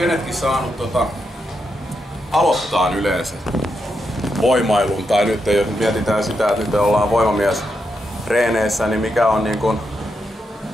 kenetkin saanut tota, aloittaa yleensä voimailuun, tai nyt jos mietitään sitä, että nyt ollaan voimamies reeneissä, niin mikä on niin kuin,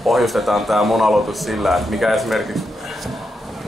pohjustetaan tämä mun aloitus sillä, että mikä esimerkiksi,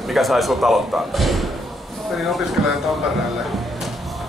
mikä sai sut aloittaa tämän? Menin opiskelemaan Tampereelle.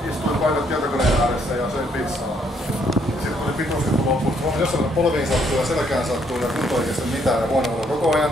Istuin paikat tietokoneen ääressä ja söin pizzaa. Sitten tuli pituusjuttu loppu. Jossain polviin sattuu ja selkään sattuu ja kunto oikeasti mitään ja huono koko ajan.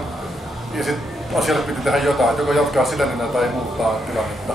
Ja sitten asialle piti tehdä jotain, joko jatkaa silennä tai muuttaa tilannetta.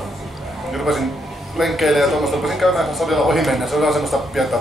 Ja rupesin lenkkeilemään ja tuommoista. Rupesin käymään salilla ohi mennä. Se oli vähän semmoista pientä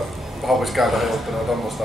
haupiskääntä heiluttelua ja tuommoista.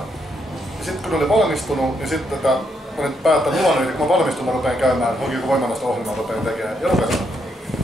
Ja sitten kun oli valmistunut, niin sitten tätä mä olin päättänyt että kun mä valmistun, mä rupean käymään Hokiko voimannasta ohjelmaa rupean tekemään. Ja rupesin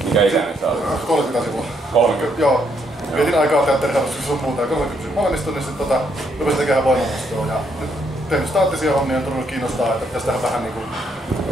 Mikä ikäinen sä olit? 30 sivua. 30. Joo. Vietin aikaa teatteriharrastuksessa sun muuta ja 30 sivua valmistuin, niin sitten tota, rupesin tekemään voimanastoa. Ja nyt tehnyt staattisia hommia on tullut kiinnostaa, että tehdä vähän niinku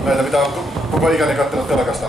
meitä, mitä on koko ikäni katsellut telkasta.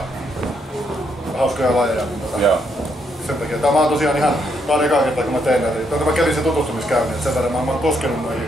Hauskoja lajeja. Niin Joo. sen takia. Tämä on tosiaan ihan, tää on eka kerta kun mä tein näitä. Tätä mä kävin sen tutustumiskäynnin, että sen verran mä, mä oon koskenut noihin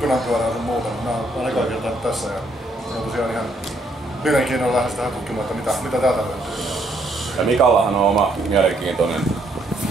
kynänpyörään sun muuta. Mä oon, mä oon eka kerta nyt tässä ja se on tosiaan ihan mielenkiinnolla lähes tähän tutkimaan, että mitä, mitä täältä löytyy. Ja Mikallahan on oma mielenkiintoinen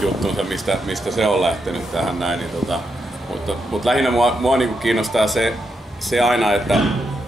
juttunsa, mistä, mistä se on lähtenyt tähän näin. Niin tota, mutta, mutta lähinnä mua, mua niin kiinnostaa se, se aina, että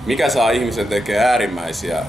mikä saa ihmisen tekemään äärimmäisiä,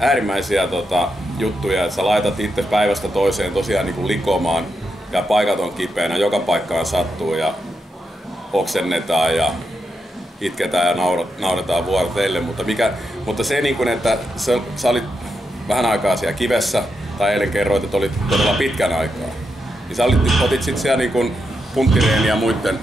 äärimmäisiä tota, juttuja, että sä laitat itse päivästä toiseen tosiaan niin kuin likomaan ja paikat on kipeänä, joka paikkaan sattuu ja oksennetaan ja itketään ja nauretaan vuoroteille, mutta, mikä, mutta se, niin kuin, että sä, sä olit vähän aikaa siellä kivessä, tai eilen kerroit, että olit todella pitkän aikaa, niin sä olit, otit sitten siellä niin kuin ja muiden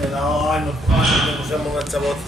Siellä on ainut, niin semmoinen, että sä voit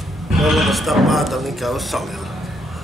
olla sitä päätä, niin käy salilla.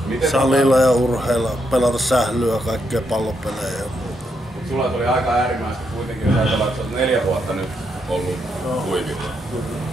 Miten Salilla ja urheilla, pelata sählyä, kaikkea pallopelejä ja muuta. Mut Sulla tuli aika äärimmäistä kuitenkin, jos ajatellaan, että sä oot neljä vuotta nyt ollut huivilla.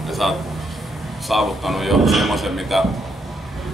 Ja sä oot saavuttanut jo semmoisen, mitä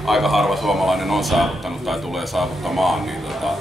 aika harva suomalainen on saavuttanut tai tulee saavuttamaan, niin tota,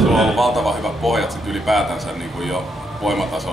sulla on ollut valtavan hyvät pohjat sit ylipäätänsä niin kuin jo voimataso,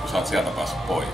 kun sä oot sieltä päässyt pois.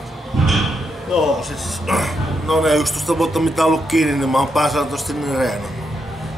Joo, siis no ne 11 vuotta mitä on ollut kiinni, niin mä oon pääsääntöisesti niin reenannut.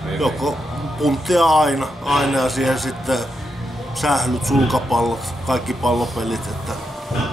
Niin, Joko punttia aina, aina ja siihen sitten sählyt, sulkapallot, kaikki pallopelit, että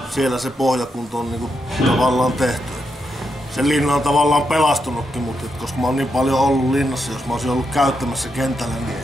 siellä se pohjakunto on niinku tavallaan tehty. Se linna on tavallaan pelastunutkin, mutta et koska mä oon niin paljon ollut linnassa, jos mä olisin ollut käyttämässä kentällä, niin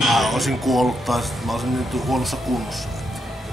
mä olisin kuollut tai sit mä olisin niin huonossa kunnossa.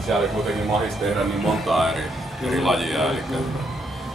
siellä oli kuitenkin mahis tehdä niin montaa eri, eri lajia. Eli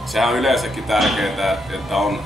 sehän on yleensäkin tärkeää, että on,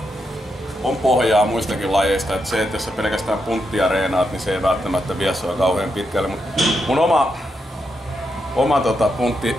on pohjaa muistakin lajeista. Että se, että jos sä pelkästään punttia reenaat, niin se ei välttämättä vie sua kauhean pitkälle. Mut mun oma, oma tota, puntti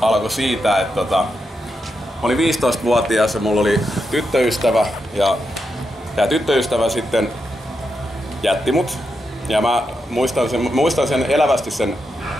alkoi siitä, että tota, mä olin 15-vuotias ja mulla oli tyttöystävä ja tämä tyttöystävä sitten jätti mut. Ja mä muistan sen, muistan sen elävästi sen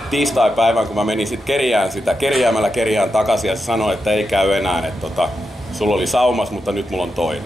tiistai-päivän, kun mä menin sit kerjään sitä, kerjäämällä kerjään takaisin ja se sanoi, että ei käy enää, että tota, sulla oli saumas, mutta nyt mulla on toinen.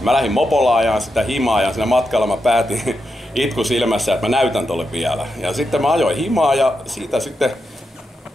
Mä lähdin mopolla ajaan sitä himaa ja siinä matkalla mä päätin itku silmässä, että mä näytän tolle vielä. Ja sitten mä ajoin himaa ja siitä sitten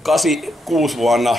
86 vuonna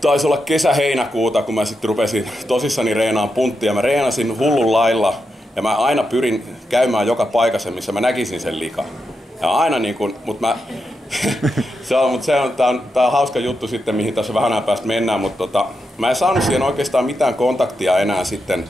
taisi olla kesä-heinäkuuta, kun mä sitten rupesin tosissani reenaan punttia. Mä reenasin hullun lailla ja mä aina pyrin käymään joka paikassa, missä mä näkisin sen likan. Ja aina niin kuin, mutta mä, se on, mutta se on, tää on, tää on hauska juttu sitten, mihin tässä vähän ajan päästä mennään, mutta tota, mä en saanut siihen oikeastaan mitään kontaktia enää sitten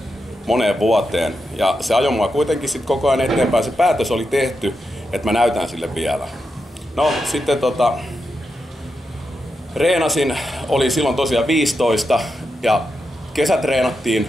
moneen vuoteen. Ja se ajoi mua kuitenkin sitten koko ajan eteenpäin. Se päätös oli tehty, että mä näytän sille vielä. No sitten tota, Reenasin, oli silloin tosiaan 15 ja kesät treenattiin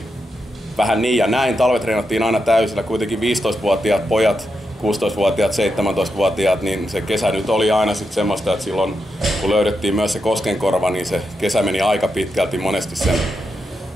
vähän niin ja näin. Talvet treenattiin aina täysillä, kuitenkin 15-vuotiaat pojat, 16-vuotiaat, 17-vuotiaat, niin se kesä nyt oli aina sitten semmoista, että silloin kun löydettiin myös se koskenkorva, niin se kesä meni aika pitkälti monesti sen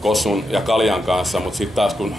Kossun ja Kaljan kanssa, mutta sitten taas kun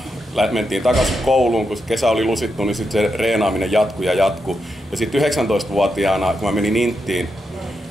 mentiin takaisin kouluun, kun kesä oli lusittu, niin sitten se reenaaminen jatkui ja jatkui. Ja sitten 19-vuotiaana, kun mä menin Inttiin,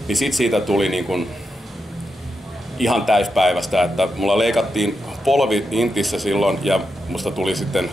niin sitten siitä tuli niin kun ihan täyspäivästä, että mulla leikattiin polvi Intissä silloin ja musta tuli sitten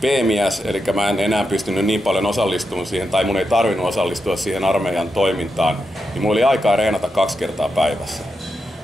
PMS, eli mä en enää pystynyt niin paljon osallistumaan siihen, tai mun ei tarvinnut osallistua siihen armeijan toimintaan, niin mulla oli aikaa reenata kaksi kertaa päivässä.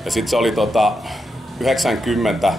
Ja sitten se oli tota 90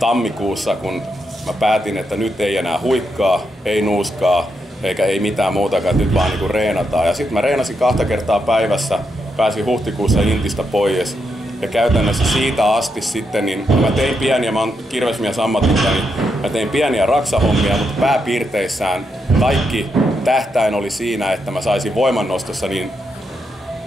tammikuussa, kun mä päätin, että nyt ei enää huikkaa, ei nuuskaa, eikä ei mitään muutakaan, nyt vaan niinku reenataan. Ja sitten mä reenasin kahta kertaa päivässä, pääsin huhtikuussa Intistä pois. Ja käytännössä siitä asti sitten, niin mä tein pieniä, mä oon kirvesmies ammatilta, niin mä tein pieniä raksahommia, mutta pääpiirteissään kaikki tähtäin oli siinä, että mä saisin voimannostossa niin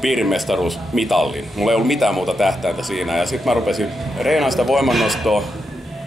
piirimestaruusmitallin. Mulla ei ollut mitään muuta tähtäintä siinä. Ja sitten mä rupesin reenaamaan sitä voimannostoa.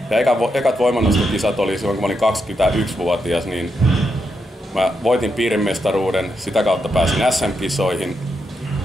Ja eka, ekat voimannostokisat oli silloin, kun mä olin 21-vuotias, niin mä voitin piirimestaruuden. Sitä kautta pääsin SM-kisoihin.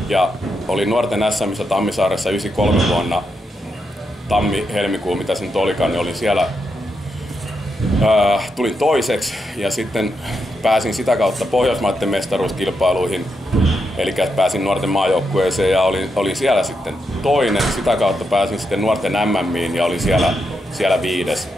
Ja olin nuorten SMissä Tammisaaressa 93 vuonna tammi-helmikuu, mitä sen olikaan, niin olin siellä äh, tulin toiseksi ja sitten pääsin sitä kautta Pohjoismaiden mestaruuskilpailuihin. Eli pääsin nuorten maajoukkueeseen ja olin, olin siellä sitten toinen. Sitä kautta pääsin sitten nuorten MMiin ja olin siellä, siellä viides.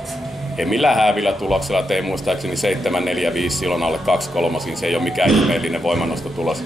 Ei millään hävillä tuloksella, tein muistaakseni 745 silloin alle 2 kolmosin. Se ei ole mikään ihmeellinen voimannostotulos.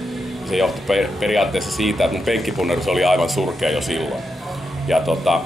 Se johtui per, periaatteessa siitä, että mun penkkipunnerus oli aivan surkea jo silloin. Ja tota,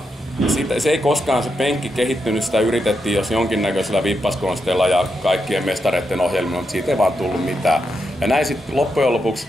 sitä, se ei koskaan se penkki kehittynyt, sitä yritettiin jos jonkinnäköisellä vippaskonsteilla ja kaikkien mestareiden ohjelmilla, mutta siitä ei vaan tullut mitään. Ja näin sitten loppujen lopuksi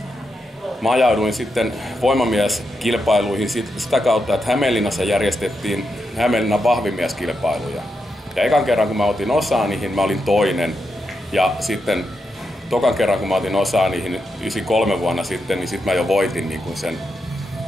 mä ajauduin sitten voimamieskilpailuihin sitä kautta, että Hämeenlinnassa järjestettiin Hämeenlinnan vahvimieskilpailuja. Ja ekan kerran kun mä otin osaa niihin, mä olin toinen. Ja sitten tokan kerran kun mä otin osaa niihin 93 vuonna sitten, niin sitten mä jo voitin niin kuin sen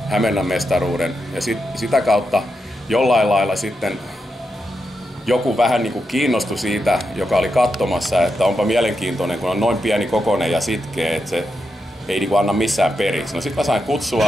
Hämeenlinnan mestaruuden. Ja sit, sitä kautta jollain lailla sitten joku vähän niin kuin kiinnostui siitä, joka oli katsomassa, että onpa mielenkiintoinen, kun on noin pieni kokonen ja sitkeä, että se ei niin kuin anna missään periksi. No sitten mä sain kutsua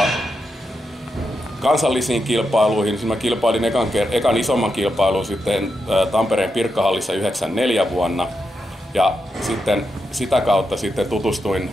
kansallisiin kilpailuihin. Sitten mä kilpailin ekan, ekan isomman kilpailun sitten Tampereen Pirkkahallissa 94 vuonna. Ja sitten sitä kautta sitten tutustuin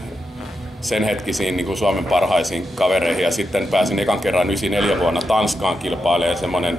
sen hetkisiin niin kuin Suomen parhaisiin kavereihin ja sitten pääsin ekan kerran 94 vuonna Tanskaan kilpailemaan semmoinen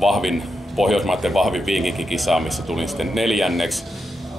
vahvin, Pohjoismaiden vahvin viinkikikisa, missä tulin sitten neljänneksi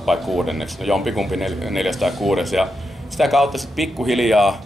vai kuudenneksi, no jompikumpi nel, neljästä ja kuudes ja sitä kautta sitten pikkuhiljaa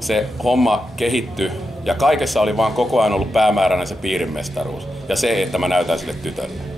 se homma kehittyi ja kaikessa oli vaan koko ajan ollut päämääränä se piirimestaruus ja se, että mä näytän sille tytölle.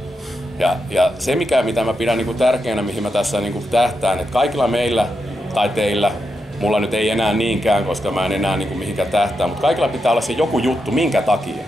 Ja, ja se, mikä, mitä mä pidän niin kuin tärkeänä, mihin mä tässä niin kuin tähtään, että kaikilla meillä tai teillä Mulla nyt ei enää niinkään, koska mä en enää niin kuin mihinkään tähtää, mutta kaikilla pitää olla se joku juttu, minkä takia.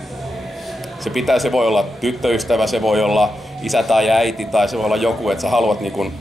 Se pitää, se voi olla tyttöystävä, se voi olla isä tai äiti tai se voi olla joku, että sä haluat niin kuin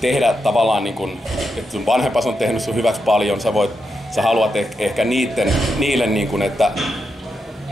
tehdä tavallaan, niin kuin, että sun vanhempas on tehnyt sun hyväksi paljon, sä, voit, sä haluat ehkä niiden, niille, niin kuin, että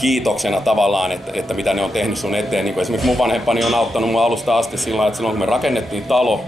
kiitoksena tavallaan, että, että mitä ne on tehnyt sun eteen. Niin kuin esimerkiksi mun vanhempani on auttanut mun alusta asti sillä että silloin kun me rakennettiin talo,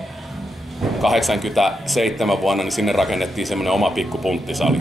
87 vuonna niin sinne rakennettiin semmoinen oma pikku punttisali.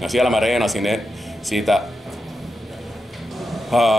Ja siellä mä reenasin siitä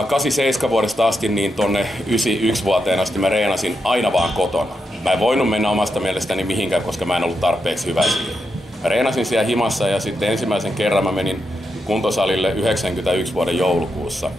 87 vuodesta asti niin tonne 91 vuoteen asti mä reenasin aina vaan kotona. Mä en voinut mennä omasta mielestäni mihinkään, koska mä en ollut tarpeeksi hyvä siihen. Mä reenasin siellä himassa ja sitten ensimmäisen kerran mä menin kuntosalille 91 vuoden joulukuussa.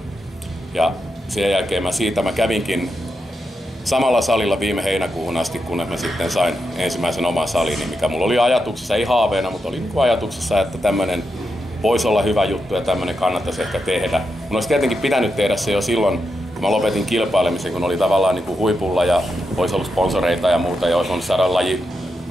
Ja sen jälkeen mä siitä mä kävinkin samalla salilla viime heinäkuuhun asti, kun mä sitten sain ensimmäisen oman salini, mikä mulla oli ajatuksessa, ei haaveena, mutta oli niin ajatuksessa, että tämmöinen voisi olla hyvä juttu ja tämmöinen kannattaisi ehkä tehdä. Mun olisi tietenkin pitänyt tehdä se jo silloin, kun mä lopetin kilpailemisen, kun oli tavallaan niin kuin huipulla ja olisi ollut sponsoreita ja muuta ja olisi voinut saada laji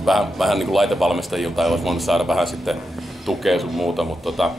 vähän, vähän niin kuin laitevalmistajilta ja olisi voinut saada vähän sitten tukea sun muuta, mutta tota,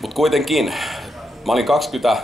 mut kuitenkin mä olin 20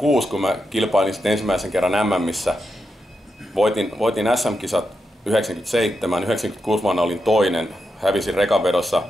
96, kun mä kilpailin sitten ensimmäisen kerran MMissä. Voitin, voitin SM-kisat 97, 96 vuonna olin toinen, hävisin rekavedossa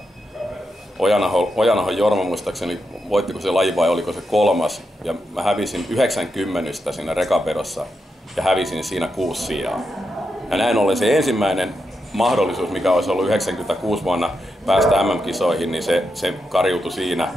Ojanaho, Ojanaho Jorma muistaakseni, voittiko se laji vai oliko se kolmas. Ja mä hävisin 90 siinä rekavedossa ja hävisin siinä kuusi sijaa. Ja näin ollen se ensimmäinen mahdollisuus, mikä olisi ollut 96 vuonna päästä MM-kisoihin, niin se, se karjutui siinä,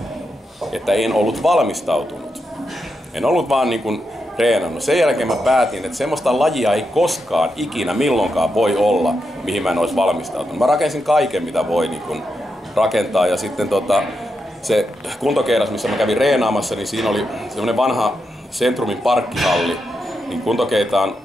että en ollut valmistautunut. En ollut vaan niin kuin treenannut. Sen jälkeen mä päätin, että semmoista lajia ei koskaan, ikinä, milloinkaan voi olla, mihin mä en olisi valmistautunut. Mä rakensin kaiken, mitä voi niin kuin rakentaa ja sitten tota, se kuntokeiras, missä mä kävin reenaamassa, niin siinä oli semmoinen vanha Centrumin parkkihalli, niin kuntokeitaan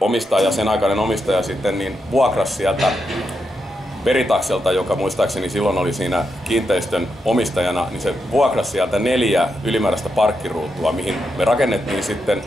omistaja, sen aikainen omistaja sitten niin vuokras sieltä Veritakselta, joka muistaakseni silloin oli siinä kiinteistön omistajana, niin se vuokrasi sieltä neljä ylimääräistä parkkiruutua, mihin me rakennettiin sitten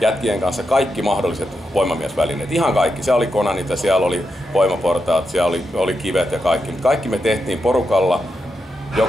jätkien kanssa kaikki mahdolliset voimamiesvälineet. Ihan kaikki. Siellä oli konanit ja siellä oli voimaportaat, siellä oli, oli kivet ja kaikki. Kaikki me tehtiin porukalla.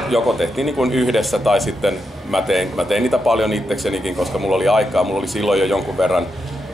Joko tehtiin niin kuin yhdessä tai sitten mä tein, mä tein niitä paljon itseksenikin, koska mulla oli aikaa. Mulla oli silloin jo jonkun verran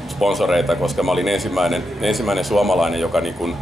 sponsoreita, koska mä olin ensimmäinen, ensimmäinen suomalainen, joka niin kuin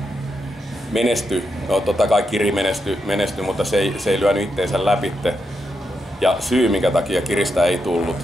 menestyi. No totta kai Kiri menestyi, menestyi mutta se ei, se ei lyönyt itteensä läpitte. Ja syy, minkä takia Kiristä ei tullut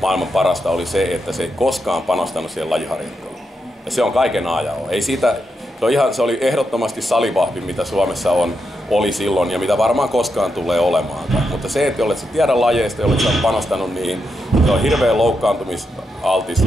maailman parasta, oli se, että se ei koskaan panostanut siihen lajiharjoitteluun. Ja se on kaiken ajan. Ei siitä, se, on ihan, se oli ehdottomasti salivahvi, mitä Suomessa on, oli silloin ja mitä varmaan koskaan tulee olemaan. Mutta se, että olet tiedä lajeista ja olet panostanut niihin, se on hirveän loukkaantumisaltis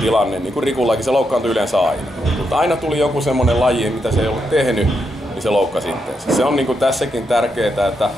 tilanne. Niin kuin Rikullakin se loukkaantui yleensä aina. Mutta aina tuli joku semmoinen laji, mitä se ei ollut tehnyt, niin se loukkasi itseensä. Se on niin kuin tässäkin tärkeää, että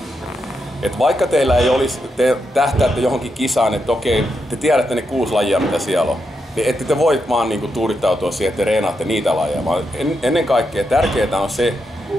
et vaikka teillä ei olisi, te tähtäätte johonkin kisaan, että okei, te tiedätte ne kuusi lajia, mitä siellä on, niin ette te voi vaan niinku tuudittautua siihen, että te reenaatte niitä lajeja, vaan en, ennen kaikkea tärkeää on se,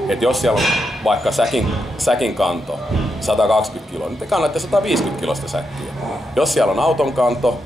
että jos siellä on vaikka säkin, säkin kanto 120 kiloa, niin te kannatte 150 kilosta säkkiä. Jos siellä on auton kanto,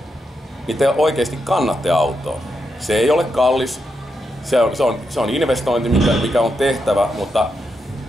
niin te oikeasti kannatte autoa. Se ei ole kallis, se on, se on, se on investointi, mikä, mikä on tehtävä, mutta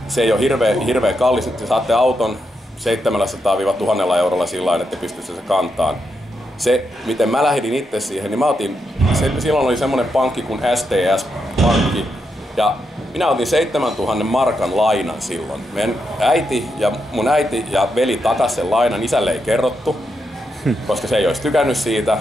se ei ole hirveän hirveä kallis, te saatte auton 700-1000 eurolla sillä että pystyisi se kantaan. Se, miten mä lähdin itse siihen, niin mä otin, se, silloin oli semmoinen pankki kuin STS-pankki, ja minä otin 7000 markan lainan silloin. Meidän äiti ja mun äiti ja veli takas sen lainan, isälle ei kerrottu, koska se ei olisi tykännyt siitä,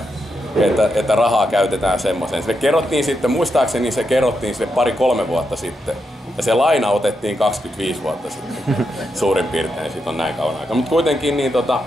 että, että rahaa käytetään semmoiseen. Se kerrottiin sitten, muistaakseni se kerrottiin sille pari-kolme vuotta sitten. Ja se laina otettiin 25 vuotta sitten, suurin piirtein, siitä on näin kauan aika. Mutta kuitenkin niin tota,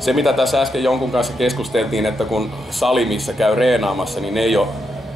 se mitä tässä äsken jonkun kanssa keskusteltiin, että kun sali, missä käy reenaamassa, niin ne ei ole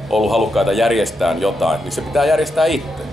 ollut halukkaita järjestää jotain, niin se pitää järjestää itse.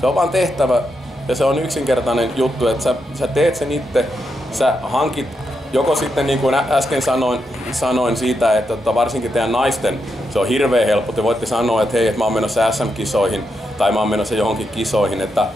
Se on vaan tehtävä ja se on yksinkertainen juttu, että sä, sä teet sen itse, sä hankit joko sitten niin kuin äsken sanoin, sanoin siitä, että varsinkin teidän naisten, se on hirveän helppo. Te voitte sanoa, että hei, että mä oon menossa SM-kisoihin tai mä oon menossa johonkin kisoihin, että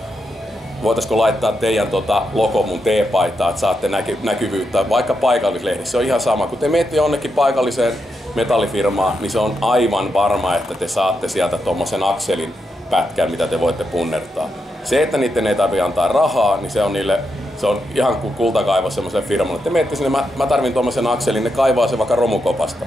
voitaisiko laittaa teidän tota, logo mun T-paitaa, että saatte näky- näkyvyyttä vaikka paikallislehdessä. Se on ihan sama. Kun te menette jonnekin paikalliseen metallifirmaan, niin se on aivan varma, että te saatte sieltä tuommoisen akselin pätkän, mitä te voitte punnertaa. Se, että niiden ei tarvitse antaa rahaa, niin se on niille se on ihan kuin kultakaivos semmoiselle firmalle. Että menette sinne, mä, mä tarvin tuommoisen akselin, ne kaivaa se vaikka romukopasta.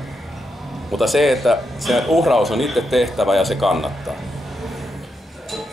Mutta se, että se uhraus on itse tehtävä ja se kannattaa.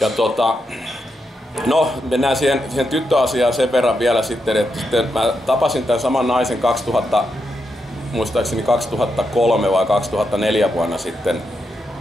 Ja tota, no, mennään siihen, siihen tyttöasiaan sen verran vielä sitten, että sitten mä tapasin tämän saman naisen 2000, muistaakseni 2003 vai 2004 vuonna sitten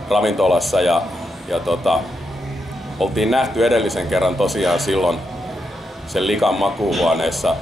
ravintolassa ja, ja tota, oltiin nähty edellisen kerran tosiaan silloin sen likan makuuhuoneessa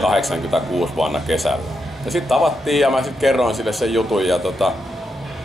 86 vuonna kesällä. Ja sitten tavattiin ja mä sitten kerroin sille sen jutun ja tota,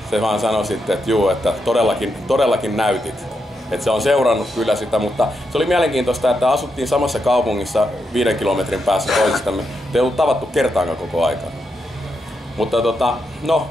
se vaan sanoi sitten, että juu, että todellakin, todellakin näytit. Että se on seurannut kyllä sitä, mutta se oli mielenkiintoista, että asuttiin samassa kaupungissa viiden kilometrin päässä toisistamme. Te ei ollut tavattu kertaankaan koko aika. Mutta tota, no,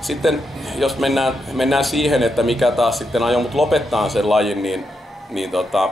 sitten jos mennään, mennään siihen, että mikä taas sitten ajoi mut lopettaa sen lajin, niin, niin tota,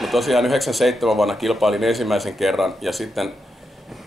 Mä tosiaan 97 vuonna kilpailin ensimmäisen kerran ja sitten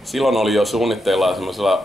silloin oli jo suunnitteilla semmoisella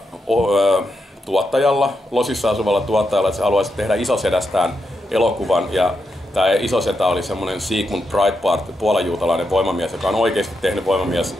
tuottajalla, Losissa asuvalla tuottajalla, että se haluaisi tehdä isosedästään elokuvan ja tämä isosetä oli semmoinen Sigmund Breitbart, puolajuutalainen voimamies, joka on oikeasti tehnyt voimamies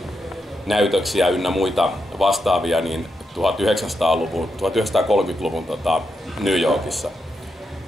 näytöksiä ynnä muita vastaavia niin 1900-luvun, 1930-luvun tota, New Yorkissa.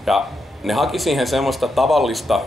Ja ne haki siihen semmoista tavallista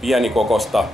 pienikokosta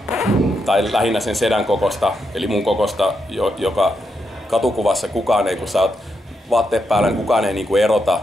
tai lähinnä sen sedän kokosta, eli mun kokosta, joka katukuvassa kukaan ei, kun sä oot vaatteet päällä, niin kukaan ei niin kuin erota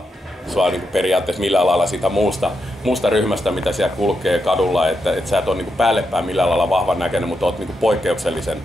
sua niin kuin periaatteessa millään lailla siitä muusta, muusta ryhmästä, mitä siellä kulkee kadulla, että, että sä et ole niin kuin päälle päin millään lailla vahvan näköinen, mutta oot niin kuin poikkeuksellisen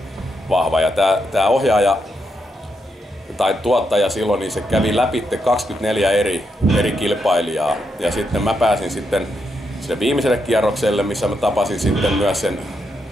vahva. Ja tämä, tämä ohjaaja tai tuottaja silloin, niin se kävi läpi 24 eri, eri kilpailijaa ja sitten mä pääsin sitten sinne viimeiselle kierrokselle, missä mä tapasin sitten myös sen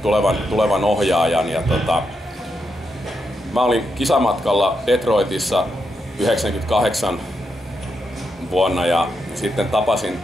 tulevan, tulevan ohjaajan. Ja tota, mä olin kisamatkalla Detroitissa 98 vuonna ja sitten tapasin,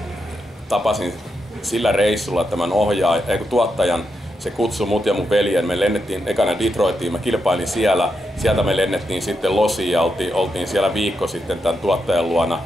tapasin sillä reissulla tämän ohjaajan, tuottajan se kutsui mut ja mun veljen. Me lennettiin ekana Detroitiin, mä kilpailin siellä. Sieltä me lennettiin sitten Losiin ja oltiin, oltiin siellä viikko sitten tämän tuottajan luona.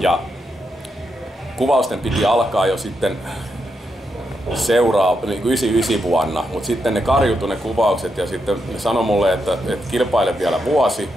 Ja kuvausten piti alkaa jo sitten seuraa niin kuin 99 vuonna, mutta sitten ne karjutui ne kuvaukset ja sitten ne sanoi mulle, että, että kilpaile vielä vuosi.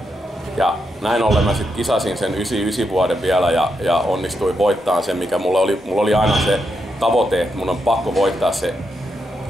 Ja näin ollen mä sitten kisasin sen 99 vuoden vielä ja, ja onnistuin voittaa sen, mikä mulla oli, mulla oli aina se tavoite, että mun on pakko voittaa se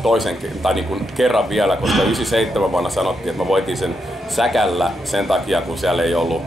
toisen, tai niin kuin kerran vielä, koska 97 vuonna sanottiin, että mä voitin sen säkällä sen takia, kun siellä ei ollut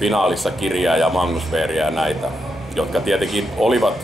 finaalissa kirjaa ja Magnus ja näitä, jotka tietenkin olivat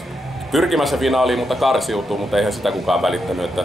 pyrkimässä finaaliin, mutta karsiutuu, mutta eihän sitä kukaan välittänyt. Että,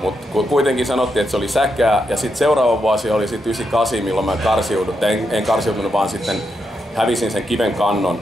mutta kuitenkin sanottiin, että se oli säkää ja sitten seuraava vuosi oli sitten 98, milloin mä karsiudun, en, en karsiutunut, vaan sitten hävisin sen kiven kannon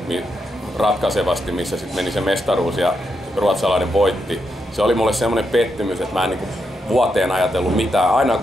ratkaisevasti, missä sitten meni se mestaruus ja ruotsalainen voitti. Se oli mulle semmoinen pettymys, että mä en niin vuoteen ajatellut mitään. Aina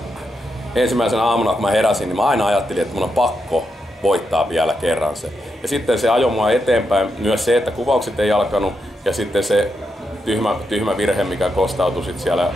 ensimmäisenä aamuna, kun mä heräsin, niin mä aina ajattelin, että mun on pakko voittaa vielä kerran se. Ja sitten se ajoi mua eteenpäin myös se, että kuvaukset ei alkanut ja sitten se tyhmä, tyhmä virhe, mikä kostautui sitten siellä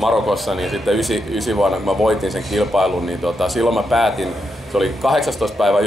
Marokossa, niin sitten 9, vuonna, kun mä voitin sen kilpailun, niin tota, silloin mä päätin, se oli 18. päivä 9.99,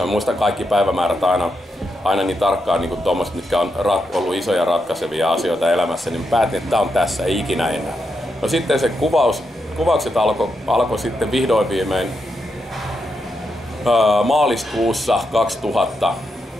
mä muistan kaikki päivämäärät aina, aina niin tarkkaan niin kuin tommoset, mitkä on rat, ollut isoja ratkaisevia asioita elämässä, niin mä päätin, että tämä on tässä, ei ikinä enää. No sitten se kuvaus, kuvaukset alkoi alko sitten vihdoin viimein öö, maaliskuussa 2000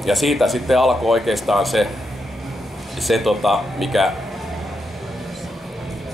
ja siitä sitten alkoi oikeastaan se, se tota, mikä,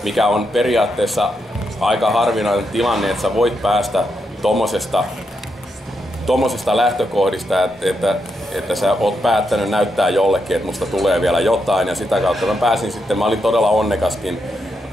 mikä on periaatteessa aika harvinainen tilanne, että sä voit päästä tuommoisesta tommosesta lähtökohdista, että, että, että sä oot päättänyt näyttää jollekin, että musta tulee vielä jotain. Ja sitä kautta mä pääsin sitten, mä olin todella onnekaskin,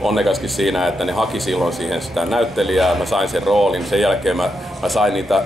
onnekaskin siinä, että ne haki silloin siihen sitä näyttelijää, mä sain sen roolin, sen jälkeen mä, mä sain niitä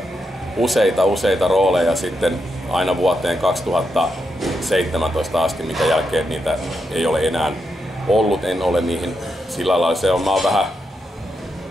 useita useita rooleja sitten aina vuoteen 2017 asti, mikä jälkeen niitä ei ole enää ollut, en ole niihin sillä lailla. Se on, mä oon vähän,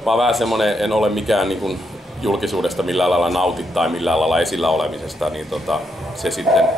mä oon vähän semmonen, en ole mikään niin kuin julkisuudesta millään lailla nauti tai millään lailla esillä olemisesta, niin tota, se, sitten,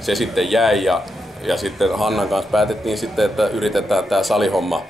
se sitten jäi. Ja, ja sitten Hannan kanssa päätettiin sitten, että yritetään tämä salihomma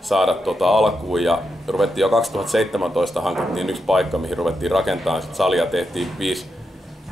saada tota alkuun. Ja ruvettiin jo 2017 hankittiin yksi paikka, mihin ruvettiin rakentamaan. Sit salia, tehtiin viisi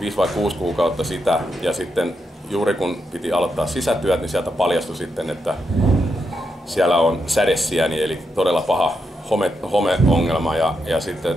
5 vai 6 kuukautta sitä. Ja sitten juuri kun piti aloittaa sisätyöt, niin sieltä paljastui sitten, että siellä on sädessiäni, eli todella paha home, homeongelma ja, ja sitten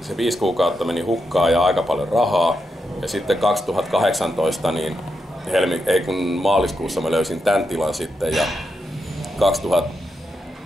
se viisi kuukautta meni hukkaan ja aika paljon rahaa. Ja sitten 2018, niin helmi, ei kun maaliskuussa mä löysin tämän tilan sitten ja 2000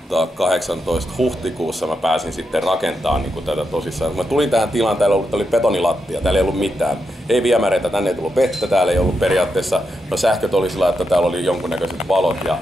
2018 huhtikuussa mä pääsin sitten rakentamaan niin kuin tätä tosissaan. Mä tulin tähän tilaan, täällä oli, oli betonilattia, täällä ei ollut mitään. Ei viemäreitä, tänne ei tullut vettä, täällä ei ollut periaatteessa, no sähköt oli sillä, että täällä oli jonkunnäköiset valot. Ja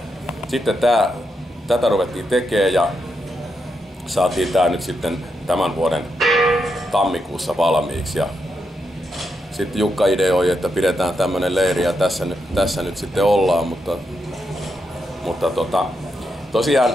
sitten tää, tätä ruvettiin tekemään ja saatiin tää nyt sitten tämän vuoden tammikuussa valmiiksi. Ja sitten Jukka ideoi, että pidetään tämmönen leiri ja tässä, tässä nyt sitten ollaan, mutta, mutta tota, tosiaan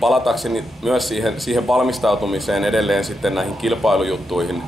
palatakseni myös siihen, siihen valmistautumiseen edelleen sitten näihin kilpailujuttuihin,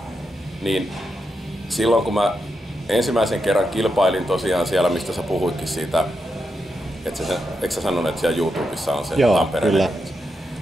niin silloin kun mä ensimmäisen kerran kilpailin tosiaan siellä, mistä sä puhuitkin siitä, että sä, eikö sä sanonut, että siellä YouTubessa on se Joo, Tampereen kyllä.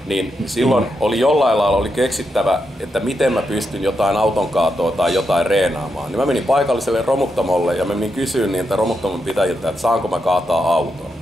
niin silloin oli jollain lailla oli keksittävä, että miten mä pystyn jotain auton kaatoa tai jotain reenaamaan. Niin mä menin paikalliselle romuttamolle ja mä menin kysyyn niiltä romuttamon pitäjiltä, että saanko mä kaataa auton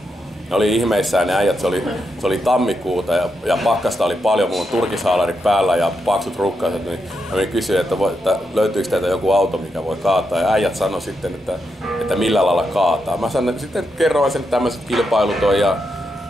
ne oli ihmeissään ne äijät, se oli, se oli tammikuuta ja, ja pakkasta oli paljon, on turkishaalari päällä ja paksut rukkaiset, niin mä kysyin, että, voi, että löytyykö teiltä joku auto, mikä voi kaataa ja äijät sanoi sitten, että, että millä lailla kaataa. Mä sanoin, sitten kerroin sen, että tämmöiset kilpailut on ja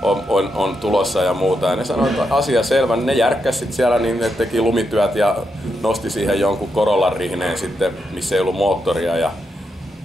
on, on, on, tulossa ja muuta. Ja ne sanoi, että asia selvä. Ne järkkäsit siellä, niin ne teki lumityöt ja nosti siihen jonkun Corollan rihneen sitten, missä ei ollut moottoria. Ja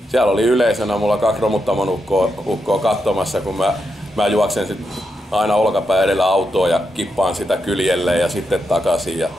siellä oli yleisönä mulla kaksi romuttamon ukkoa, ukkoa katsomassa, kun mä mä juoksen sit aina olkapää edellä autoa ja kippaan sitä kyljelle ja sitten takaisin. Ja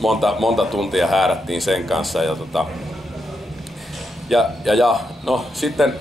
monta, monta tuntia häärättiin sen kanssa. Ja, tota, ja, ja, ja no, sitten,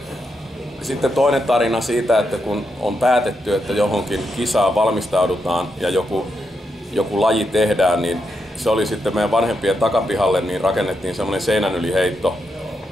sitten toinen tarina siitä, että kun on päätetty, että johonkin kisaan valmistaudutaan ja joku, joku laji tehdään, niin se oli sitten meidän vanhempien takapihalle, niin rakennettiin semmoinen seinän yli heitto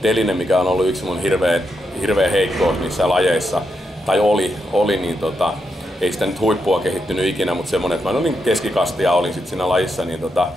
teline, mikä on ollut yksi mun hirveä, hirveä heikkous niissä lajeissa tai oli, oli niin tota, ei sitä nyt huippua kehittynyt ikinä, mutta semmoinen, että mä olin keskikastia olin sitten siinä lajissa, niin tota,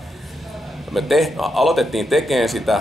me te, aloitettiin tekemään sitä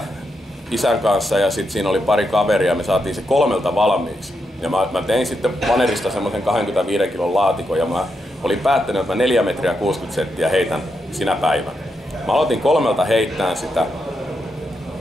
isän kanssa ja sitten siinä oli pari kaveria me saatiin se kolmelta valmiiksi. Ja mä, mä tein sitten vanerista semmoisen 25 kilon laatikon ja mä olin päättänyt, että mä 4 metriä 60 senttiä heitän sinä päivänä. Mä aloitin kolmelta heittämään sitä.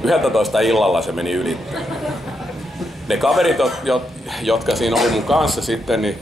11 illalla se meni yli. Ne kaverit, jotka siinä oli mun kanssa sitten, niin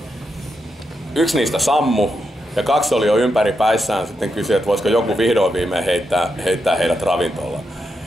yksi niistä sammu ja kaksi oli jo ympäri päissään sitten kysyi, että voisiko joku vihdoin viimein heittää, heittää heidät ravintolaan.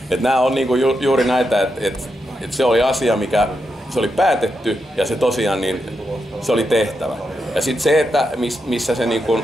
Et nämä on niinku ju, juuri näitä, että et, et se oli asia, mikä se oli päätetty ja se tosiaan niin, se oli tehtävä. Ja sitten se, että miss, missä se niinku,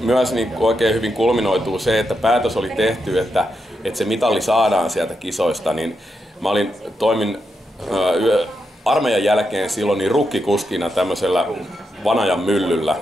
myös niinku oikein hyvin kulminoituu se, että päätös oli tehty, että, että se mitalli saadaan sieltä kisoista, niin mä olin, toimin armeijan jälkeen silloin niin rukkikuskina tämmöisellä Vanajan myllyllä.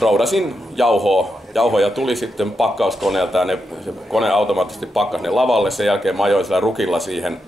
Roudasin jauhoa, jauhoja tuli sitten pakkauskoneelta ja ne, se kone automaattisesti pakkasi ne lavalle. Sen jälkeen mä ajoin sillä rukilla siihen,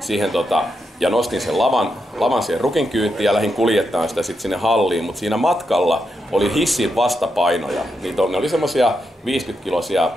siihen tota, ja nostin sen lavan, lavan siihen rukin kyytiin ja lähdin kuljettamaan sitä sitten sinne halliin. Mutta siinä matkalla oli hissin vastapainoja. Niitä on, ne oli semmoisia 50-kilosia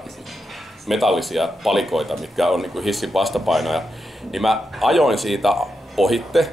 metallisia palikoita, mitkä on niin hissin vastapainoja. Niin mä ajoin siitä ohitte.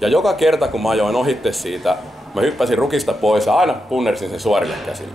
Ja joka kerta kun mä ajoin ohitte siitä, mä hyppäsin rukista pois ja aina punnersin sen suorille käsille.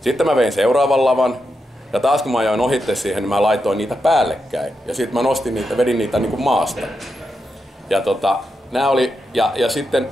Sitten mä vein seuraavan lavan, ja taas kun mä ajoin ohitte siihen, niin mä laitoin niitä päällekkäin. Ja sitten mä nostin niitä, vedin niitä niin kuin maasta. Ja, tota, nää oli, ja, ja sitten,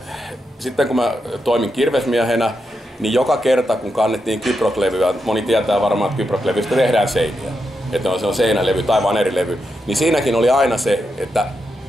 sitten kun mä toimin kirvesmiehenä, niin joka kerta kun kannettiin kyproklevyä, moni tietää varmaan, että kyproklevystä tehdään seiniä. Että on, se on seinälevy tai vanerilevy. Niin siinäkin oli aina se, että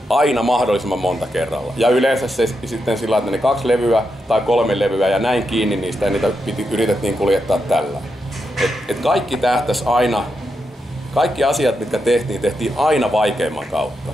aina mahdollisimman monta kerralla. Ja yleensä se sitten sillä että ne kaksi levyä tai kolme levyä ja näin kiinni niistä ja niitä piti, yritettiin kuljettaa tällä. Et, et kaikki tähtäs aina, kaikki asiat mitkä tehtiin, tehtiin aina vaikeimman kautta.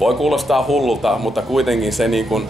Voi kuulostaa hullulta, mutta kuitenkin se niin kun,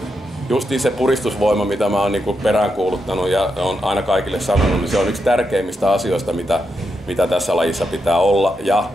justiin se puristusvoima, mitä mä oon niin peräänkuuluttanut ja on aina kaikille sanonut, niin se on yksi tärkeimmistä asioista, mitä, mitä tässä lajissa pitää olla. Ja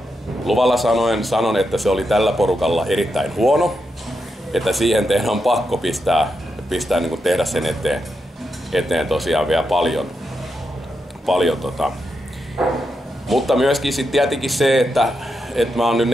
Luvalla sanoen sanon, että se oli tällä porukalla erittäin huono, että siihen tehdään on pakko pistää, pistää niin tehdä sen eteen, eteen tosiaan vielä paljon. paljon tota. Mutta myöskin sitten tietenkin se, että, että mä oon nyt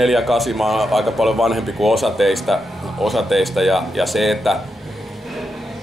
4-8, mä oon aika paljon vanhempi kuin osa teistä, osa teistä ja, ja se, että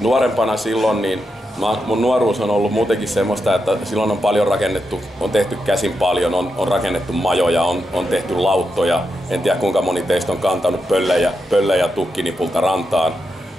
nuorempana silloin niin Mä, mun nuoruus on ollut muutenkin semmoista, että silloin on paljon rakennettu, on tehty käsin paljon, on, on rakennettu majoja, on, on tehty lauttoja. En tiedä kuinka moni teistä on kantanut pöllejä, pöllejä tukkinipulta rantaan,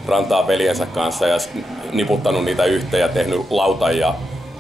rantaan veljensä kanssa ja niputtanut niitä yhteen ja tehnyt lautan ja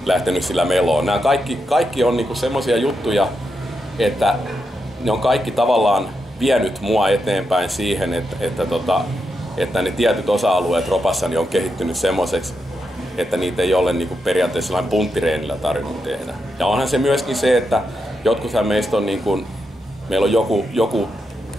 lähtenyt sillä meloon. Nämä kaikki, kaikki on niinku semmoisia juttuja, että ne on kaikki tavallaan vienyt mua eteenpäin siihen, että, että, tota, että ne tietyt osa-alueet ropassani on kehittynyt semmoiseksi, että niitä ei ole niin kuin periaatteessa sellainen punttireenillä tarvinnut tehdä. Ja onhan se myöskin se, että jotkuthan meistä on niin kuin, meillä on joku, joku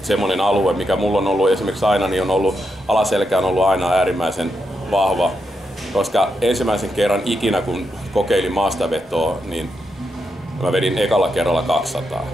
semmoinen alue, mikä mulla on ollut esimerkiksi aina, niin on ollut, alaselkä on ollut aina äärimmäisen vahva, koska ensimmäisen kerran ikinä kun kokeilin maastavetoa, niin mä vedin ekalla kerralla 200.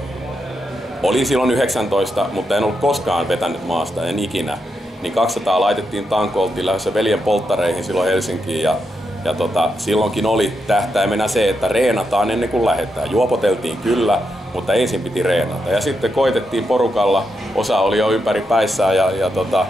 Olin silloin 19, mutta en ollut koskaan vetänyt maasta, en ikinä. Niin 200 laitettiin tankoltiin lähdössä veljen polttareihin silloin Helsinkiin ja ja tota, silloinkin oli tähtäimenä se, että reenataan ennen kuin lähdetään. Juopoteltiin kyllä, mutta ensin piti reenata. Ja sitten koitettiin porukalla, osa oli jo ympäri päissään ja, ja tota,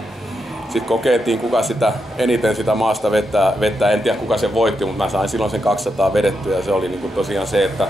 sitten kokeiltiin kuka sitä eniten sitä maasta vetää, vetää. En tiedä kuka se voitti, mutta mä sain silloin sen 200 vedettyä ja se oli niinku tosiaan se, että,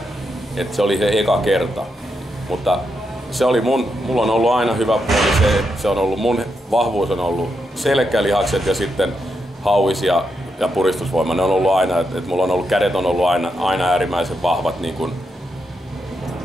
että se oli se eka kerta. Mutta se oli mun, mulla on ollut aina hyvä puoli se, että se on ollut mun vahvuus on ollut selkälihakset ja sitten hauis ja ja puristusvoima, ne on ollut aina, että, että mulla on ollut, kädet on ollut aina, aina äärimmäisen vahvat niin kuin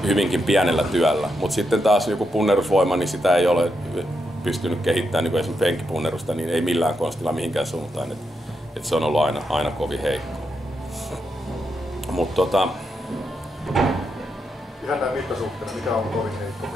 hyvinkin pienellä työllä. Mutta sitten taas joku punnerusvoima, niin sitä ei ole pystynyt kehittämään, niin kuin esimerkiksi penkkipunnerusta, niin ei millään konstilla mihinkään suuntaan. Että et se on ollut aina, aina kovin heikko. Mutta tota, Ihan näin mittasuhteena, mikä on kovin heikko?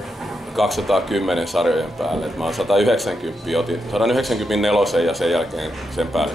210 sarjojen päälle. Et mä oon 190, otin 194 ja sen jälkeen sen päälle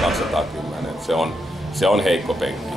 210. Et se, on, se on heikko penkki.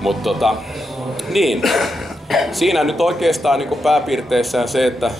Mutta tota, niin, siinä nyt oikeastaan niin pääpiirteissään se, että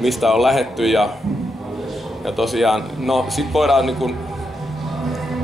mistä on lähetty ja, ja tosiaan, no sit voidaan niin kuin,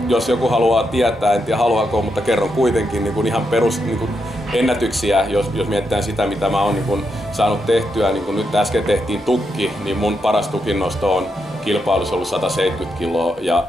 jos joku haluaa tietää, en tiedä haluaako, mutta kerron kuitenkin niin kuin ihan perus niin kuin ennätyksiä, jos, jos mietitään sitä, mitä mä oon niin kuin saanut tehtyä. Niin kuin nyt äsken tehtiin tukki, niin mun paras tukinnosto on kilpailussa ollut 170 kiloa ja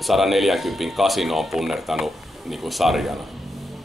140 kasino on punnertanut niin kuin sarjana.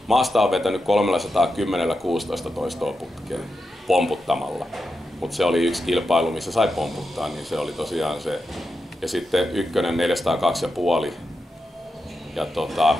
Maasta on vetänyt 310 16 toistoa putkeen pomputtamalla. Mutta se oli yksi kilpailu, missä sai pomputtaa, niin se oli tosiaan se. Ja sitten ykkönen 402,5 ja tota,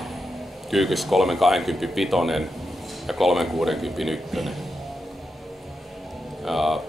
kyykys 320 pitonen ja 360 ykkönen. Ja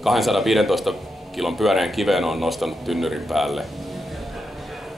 215 kilon pyöreän kiveen on nostanut tynnyrin päälle.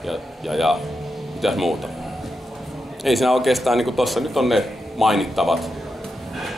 Ja, ja, ja mitäs muuta? Ei siinä oikeastaan, niin kuin tossa nyt on ne mainittavat,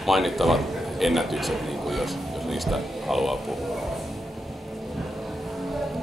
mainittavat ennätykset, niin kuin jos, jos niistä haluaa puhua.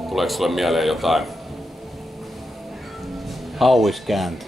Tuleeko sulle mieleen jotain Hauiskääntö.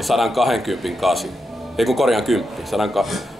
120 kasi. Ei kun korjaan kymppi,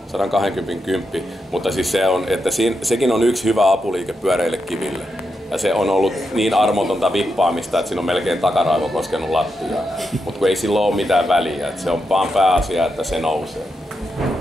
120 kymppi. Mutta siis se on, että siinä, sekin on yksi hyvä apuliike pyöreille kiville. Ja se on ollut niin armotonta vippaamista, että siinä on melkein takaraivo koskenut lattiaa. Mutta kun ei sillä ole mitään väliä, että se on vaan pääasia, että se nousee.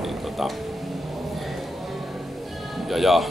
Niin tota. Ja ja,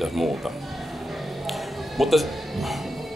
jos muuta. Mutta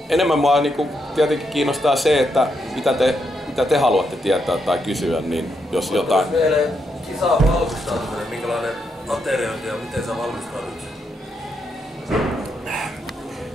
enemmän mua niinku tietenkin kiinnostaa se, että mitä te, mitä te haluatte tietää tai kysyä, niin jos jotain... Meille kisaa valmistautuminen, minkälainen ateriointi ja miten sä valmistaudut?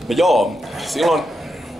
No joo, silloin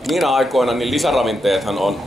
niinä aikoina niin lisäravinteethan on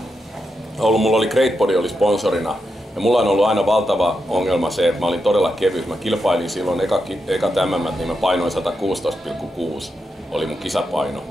ollut, mulla oli Great Body oli sponsorina ja mulla on ollut aina valtava ongelma se, että mä olin todella kevyt. Mä kilpailin silloin eka, eka MM, niin mä painoin 116,6 oli mun kisapaino.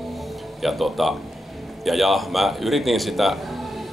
Ja, tota, ja, ja mä yritin sitä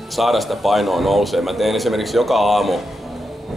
saada sitä painoa nousee. Mä tein esimerkiksi joka aamu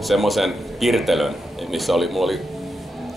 semmoisen pirtelön, missä oli, mulla oli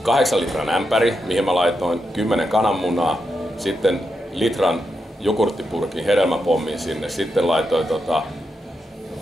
kahdeksan litran ämpäri, mihin mä laitoin 10 kananmunaa, sitten litran jogurttipurkin hedelmäpommin sinne, sitten laitoin tota,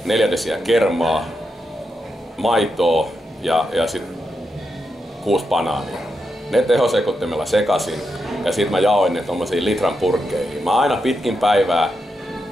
neljä desiä kermaa, maitoa ja, ja sitten kuusi banaania. Ne tehosekottimella sekasin ja sitten mä jaoin ne tommosiin litran purkkeihin. Mä aina pitkin päivää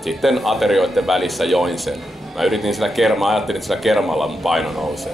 sitten aterioiden välissä join sen. Mä yritin sillä kermaa, ajattelin, että sillä kermalla mun paino nousee.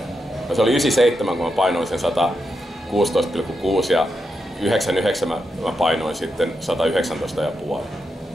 No se oli 97, kun mä painoin sen 116,6 ja 99 mä painoin sitten 119,5.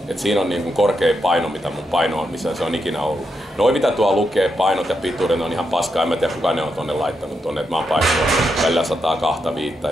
Et siinä on niin kuin korkein paino, mitä mun paino on, missä se on ikinä ollut. Noin mitä tuo lukee, painot ja pituudet on ihan paskaa. En mä tiedä kuka ne on tonne laittanut tonne, että mä oon painanut välillä 102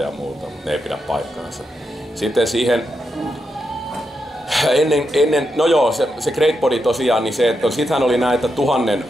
ja muuta. Ne ei pidä paikkaansa. Sitten siihen ennen, ennen, no joo, se, se Great Body tosiaan, niin se, että sittenhän oli näitä tuhannen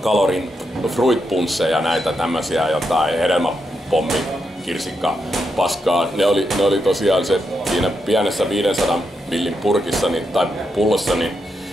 kalorin fruitpunsseja, näitä tämmöisiä jotain hedelmäpommi, kirsikka, paskaa. Ne oli, ne oli tosiaan se siinä pienessä 500 millin purkissa niin, tai pullossa, niin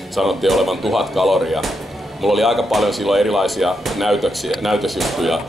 sanottiin olevan tuhat kaloria. Mulla oli aika paljon silloin erilaisia näytöksiä, näytösjuttuja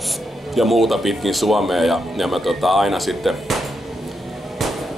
ja muuta pitkin Suomea ja, ja mä tota, aina sitten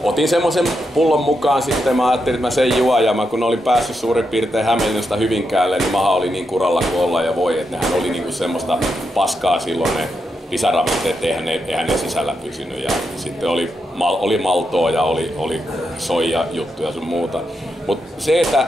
otin semmoisen pullon mukaan sitten, mä ajattelin, että mä sen juon ja mä kun olin päässyt suurin piirtein Hämeenlinnasta Hyvinkäälle, niin maha oli niin kuralla kuin olla ja voi, että nehän oli niinku semmoista paskaa silloin ne lisäravinteet, eihän ne, eihän ne sisällä pysynyt ja sitten oli, mal, oli maltoa ja oli, oli soija juttuja sun muuta. Mutta se, että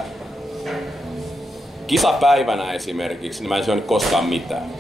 kisapäivänä esimerkiksi, niin mä en syönyt koskaan mitään.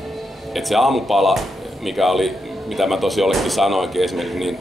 Et se aamupala, mikä oli, mitä mä tosi jollekin sanoinkin esimerkiksi, niin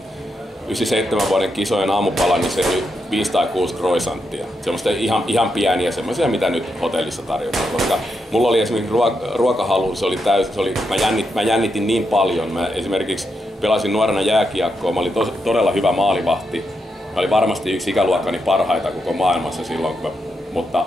97 vuoden kisojen aamupala, niin se oli 5 tai 6 croissanttia. Semmoista ihan, ihan pieniä, semmoisia mitä nyt hotellissa tarjotaan. Koska mulla oli esimerkiksi ruok- ruokahalu, se oli täysin, se oli, mä, jännit, mä jännitin niin paljon. Mä esimerkiksi pelasin nuorena jääkiekkoa, mä olin tos, todella hyvä maalivahti. Mä olin varmasti yksi ikäluokkani parhaita koko maailmassa silloin, kun mä, mutta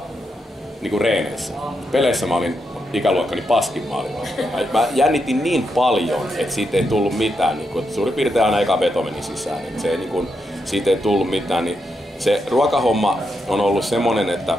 niin kuin reeneissä. Peleissä mä olin ikäluokkani paskin maalivahti. Mä jännitin niin paljon, että siitä ei tullut mitään. Niin kuin, suurin piirtein aina eka veto meni sisään. Että se ei, niin kuin, siitä ei tullut mitään. Niin se ruokahomma on ollut semmonen, että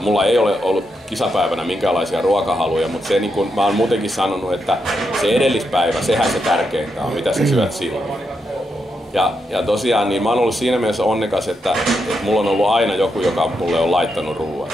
mulla ei ole ollut kisapäivänä minkäänlaisia ruokahaluja, mutta se niin kun, mä oon muutenkin sanonut, että se edellispäivä, sehän se tärkeintä on, mitä sä syöt silloin. Ja, ja tosiaan niin mä oon ollut siinä mielessä onnekas, että, että mulla on ollut aina joku, joka mulle on laittanut ruoan.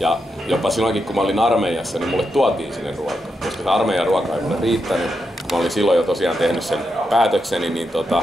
Ja jopa silloinkin, kun mä olin armeijassa, niin mulle tuotiin sinne ruokaa. Koska se armeijan ruoka ei mulle riittänyt. Mä olin silloin jo tosiaan tehnyt sen päätökseni, niin tota,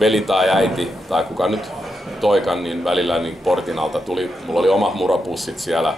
veli tai äiti tai kuka nyt toikan, niin välillä niin portin alta tuli, mulla oli omat muropussit siellä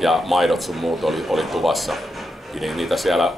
ja maidot sun muut oli, oli tuvassa. Pidin niitä siellä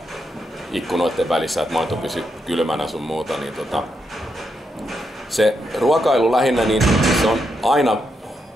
ikkunoiden välissä, että maito pysyi kylmänä sun muuta, niin tota, se ruokailu lähinnä, niin se on aina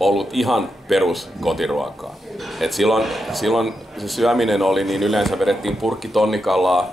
ollut ihan perus kotiruokaa. Et silloin, silloin se syöminen oli, niin yleensä vedettiin purkki tonnikallaa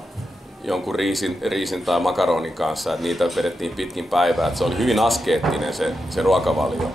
jonkun riisin, riisin tai makaronin kanssa, että niitä vedettiin pitkin päivää. Et se oli hyvin askeettinen se, se ruokavalio.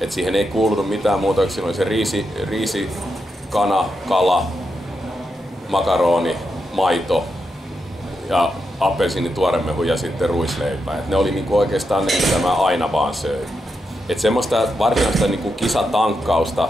Et siihen ei kuulunut mitään muuta, kun silloin se riisi, riisi, kana, kala, makaroni, maito ja appelsiini tuoremehu ja sitten ruisleipä. Et ne oli niinku oikeastaan ne, mitä mä aina vaan söin. Et semmoista varsinaista niinku kisatankkausta,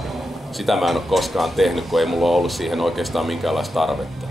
sitä mä en ole koskaan tehnyt, kun ei mulla ollut siihen oikeastaan minkäänlaista tarvetta.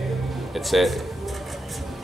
Et se,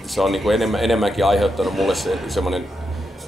se on niinku enemmän, enemmänkin aiheuttanut mulle se, semmoinen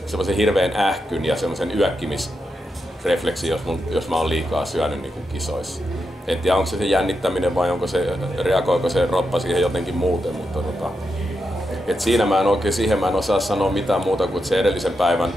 semmoisen hirveän ähkyn ja semmoisen yökkimisrefleksi, jos, mun, jos mä oon liikaa syönyt niinku kisoissa. En tiedä, onko se se jännittäminen vai onko se, reagoiko se roppa siihen jotenkin muuten, mutta tota, et siinä mä en oikein, siihen mä en osaa sanoa mitään muuta kuin se edellisen päivän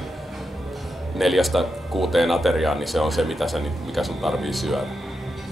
neljästä kuuteen ateriaan, niin se on se, mitä sä, mikä sun tarvii syödä.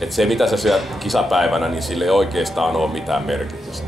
Et se, mitä sä syöt kisapäivänä, niin sille ei oikeastaan ole mitään merkitystä.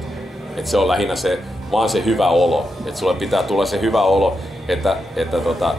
Et se on lähinnä se, vaan se hyvä olo. Et sulle pitää tulla se hyvä olo, että, että, tota,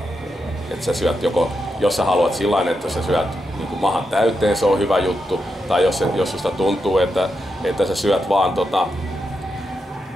että sä syöt joko, jos sä haluat sillä että sä syöt niin mahan täyteen, se on hyvä juttu. Tai jos, jos susta tuntuu, että, että sä syöt vaan tota,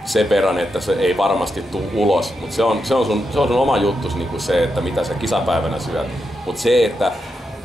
sen verran, että se ei varmasti tule ulos. Mutta se on, se, on sun, se on sun oma juttu niin kuin se, että mitä sä kisapäivänä syöt. Mutta se, että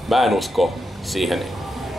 mä en usko siihen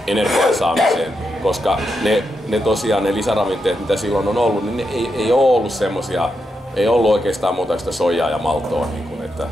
energian saamiseen, koska ne, ne tosiaan ne lisäravinteet, mitä silloin on ollut, niin ne ei, ei ole ollut semmosia, ei ollut oikeastaan muuta sitä soijaa ja maltoa, niin kuin, että,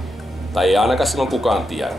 tai ei ainakaan silloin kukaan tiedä.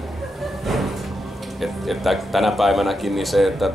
Et, että tänä päivänäkin niin se, että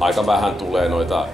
aika vähän tulee noita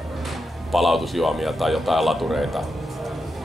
palautusjuomia tai jotain latureita.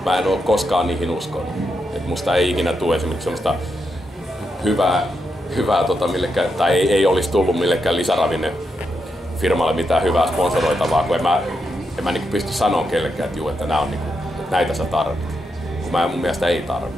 Mä en ole koskaan niihin uskonut. Et musta ei ikinä tule esimerkiksi semmoista hyvää, hyvää tota, millekään, tai ei, ei olisi tullut millekään lisäravinne firmalle mitään hyvää sponsoroitavaa, kun en mä, en mä niinku pysty sanoa kellekään, että, juu, että, nää on, niinku, että näitä sä tarvit. Kun mä mun mielestä ei tarvi.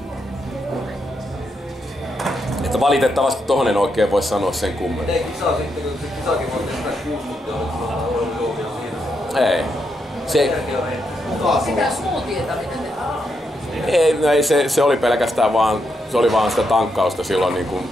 Että valitettavasti tohon en oikein voi sanoa sen kummemmin. Ei kisaa sitten, kun se kisakin voi tehdä kuusi tuntia. Ei. Se, Sitä smoothieta, mitä. Ei, no ei se, se, oli pelkästään vaan, se oli vaan sitä tankkausta silloin niin kuin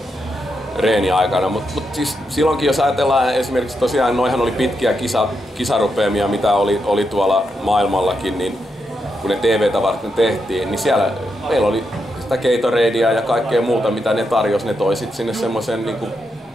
reeni-aikana. Mutta mut siis silloinkin, jos ajatellaan esimerkiksi tosiaan, noihan oli pitkiä kisa, kisarupeamia, mitä oli, oli tuolla maailmallakin, niin kun ne TVtä varten tehtiin, niin siellä meillä oli sitä Gatoradea ja kaikkea muuta, mitä ne tarjosi. Ne toi sit sinne semmoisen niin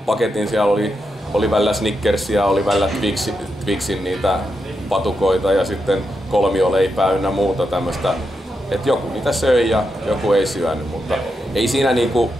paketin, siellä oli, oli välillä Snickersia, oli välillä Twixi, Twixin niitä patukoita ja sitten kolmioleipää ynnä muuta tämmöistä. Että joku niitä söi ja joku ei syönyt, mutta ei siinä niinku,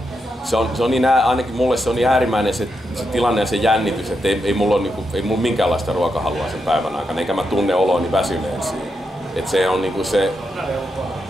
se on, se on niin, ainakin mulle se on niin äärimmäinen se, se tilanne ja se jännitys, että ei, ei, mulla ole, niinku, ei mulla minkäänlaista ruokahalua sen päivän aikana, eikä mä tunne oloani väsyneen siihen. Et se on niinku se,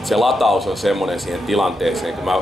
se lataus on semmoinen siihen tilanteeseen, kun mä,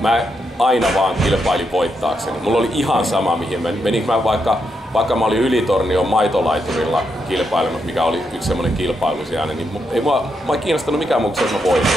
mä aina vaan kilpailin voittaakseni. Mulla oli ihan sama, mihin menin. Meninkö mä vaikka, vaikka mä olin Ylitornion maitolaiturilla kilpailemassa, mikä oli yksi semmoinen kilpailu siellä, niin ei mua, mä ei kiinnostanut mikään muu mä voitin.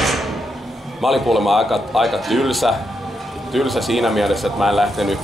Mä olin kuulemma aika, aika tylsä, tylsä siinä mielessä, että mä en lähtenyt,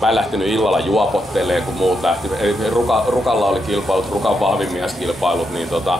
mä en lähtenyt illalla juopottelee, kun muut lähti. Eli Ruka, Rukalla oli kilpailut, Rukan vahvimmieskilpailut, niin tota,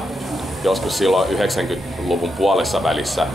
joskus silloin 90-luvun puolessa välissä.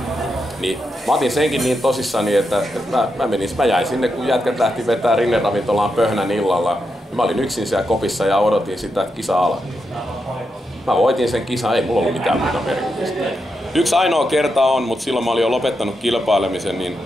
Niin mä otin senkin niin tosissani, että, että mä, mä, menin, mä jäin sinne, kun jätkät lähti vetää rinneravintolaan pöhnän illalla. Mä olin yksin siellä kopissa ja odotin sitä, että kisa alkoi. Mä voitin sen kisan, ei mulla ollut mitään muuta merkitystä. Yksi ainoa kerta on, mutta silloin mä olin jo lopettanut kilpailemisen, niin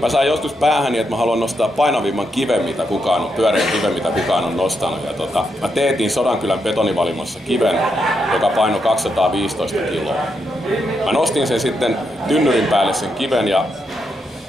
mä sain joskus päähäni, että mä haluan nostaa painavimman kiven, mitä kukaan on, pyöreän kiven, mitä kukaan on nostanut. Ja tota, mä teetin Sodankylän betonivalimossa kiven, joka painoi 215 kiloa. Mä nostin sen sitten tynnyrin päälle sen kiven ja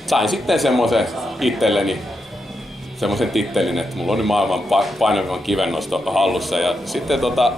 sain sitten semmoisen itselleni semmoisen tittelin, että mulla on maailman pa- painavimman kivennosto hallussa. Ja sitten tota,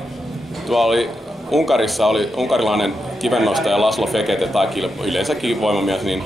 tuolla oli Unkarissa oli unkarilainen kivennostaja Laslo Fekete tai kilp- yleensäkin voimamies, niin,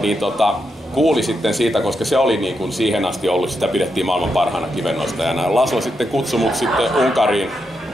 niin tota, kuuli sitten siitä, koska se oli niin kuin siihen asti ollut, sitä pidettiin maailman parhaana kivennostajana. Laslo sitten kutsui mut sitten Unkariin,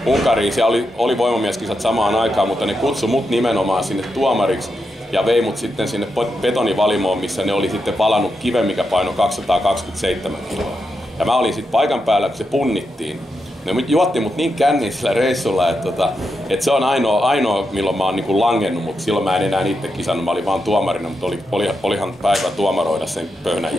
Unkariin. Siellä oli, oli voimamieskisat samaan aikaan, mutta ne kutsui mut nimenomaan sinne tuomariksi ja vei mut sitten sinne betonivalimoon, missä ne oli sitten palannut kiven, mikä painoi 227 kiloa. Ja mä olin sitten paikan päällä, kun se punnittiin. Ne juotti mut niin kännin sillä reissulla, että, tota, että se on ainoa, ainoa milloin mä oon niinku langennut, mutta silloin mä en enää itse kisannut. Mä olin vaan tuomarina, mutta oli, oli, olihan päivä tuomaroida sen pöhnän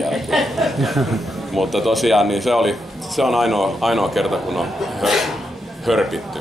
jälkeen. mutta tosiaan niin se, oli, se on ainoa, ainoa kerta, kun on hör, hörpitty.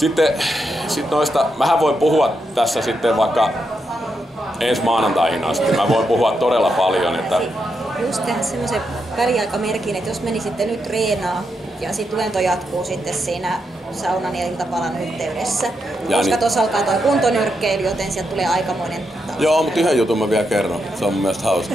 Sitten sit noista, mähän voin puhua tässä sitten vaikka ensi maanantaihin asti. Mä voin puhua todella paljon, että Just tehdä semmoisen väliaikamerkin, että jos menisitte nyt treenaa ja sitten lento jatkuu sitten siinä saunan ja iltapalan yhteydessä. Ja Ja koska niin- tuossa alkaa tuo kuntonyrkkeily, joten sieltä tulee aikamoinen tausta. Joo, mutta yhden jutun mä vielä kerron. Se on mun mielestä hauska.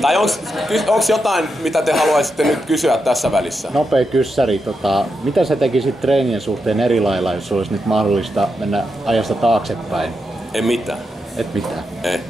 Tai onks, onks jotain, mitä te haluaisitte nyt kysyä tässä välissä? Nopea kyssäri, tota, mitä sä tekisit treenien suhteen eri lailla, jos olisi nyt mahdollista mennä ajasta taaksepäin? En mitään. Et mitään. Ei.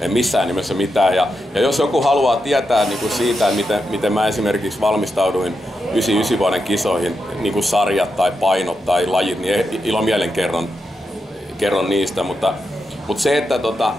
En missään nimessä mitään. Ja, ja jos joku haluaa tietää niin kuin siitä, miten, miten mä esimerkiksi valmistauduin 99 vuoden kisoihin, niin kuin sarjat tai painot tai lajit, niin e- ilomielen kerron, kerron niistä. Mutta, mutta se, että tota,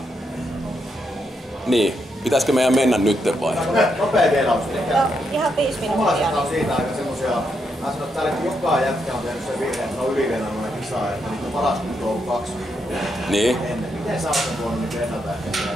niin, pitäisikö meidän mennä nyt vai? Nopea velaus. No, ihan viisi minuuttia. on siitä aika semmosia, mä sanon, että täällä joka jätkä on tehnyt sen virheen, että ne on ylivenannut ne kisaa, että niitä paras kunto on ollut kaksi viikkoa Niin. ennen. Miten sä oot sen tuonut niitä ennaltaehkäisyä?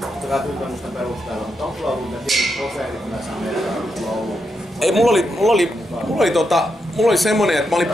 Totta kai tuntemusten perusteella, mutta onko sulla ollut ne tietyt prosentit, mitä sä meillä on sulla ollut? Ei, mulla oli, mulla oli, mulla oli, tota, mulla oli semmonen, että mä olin,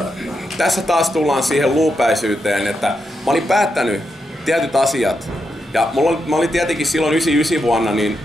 tässä taas tullaan siihen luupäisyyteen, että mä olin päättänyt tietyt asiat. Ja mulla oli, mä olin tietenkin silloin 99 vuonna, niin,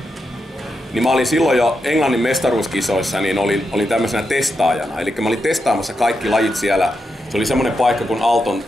niin mä olin silloin jo Englannin mestaruuskisoissa, niin olin, olin tämmöisenä testaajana. Eli mä olin testaamassa kaikki lajit siellä. Se oli semmoinen paikka kuin Alton,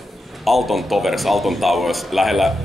Alton Towers, Alton Towers, lähellä,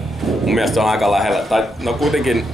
mun mielestä se on aika lähellä, tai no kuitenkin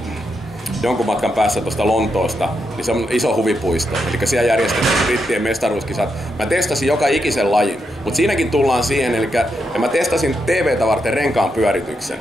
jonkun matkan päässä tuosta Lontoosta, niin se on iso huvipuisto. Eli siellä järjestettiin brittien mestaruuskisat. Mä testasin joka ikisen lajin, mutta siinäkin tullaan siihen, eli mä testasin TVtä varten renkaan pyörityksen.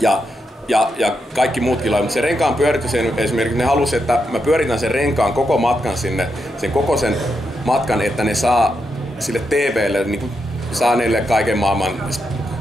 Ja, ja, ja kaikki muutkin lajit. Mutta se renkaan pyöritys esimerkiksi, ne halusi, että mä pyöritän sen renkaan koko matkan sinne, sen koko sen matkan, että ne saa sille TVlle, niin kuin, saa niille kaiken maailman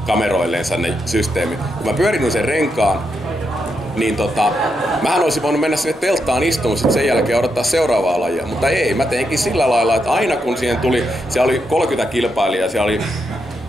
kameroilleensa ne systeemit. Kun mä pyöritin sen renkaan, niin tota, mähän olisin voinut mennä sinne telttaan istumaan sit sen jälkeen odottaa seuraavaa lajia, mutta ei, mä teinkin sillä lailla, että aina kun siihen tuli, siellä oli 30 kilpailijaa, siellä oli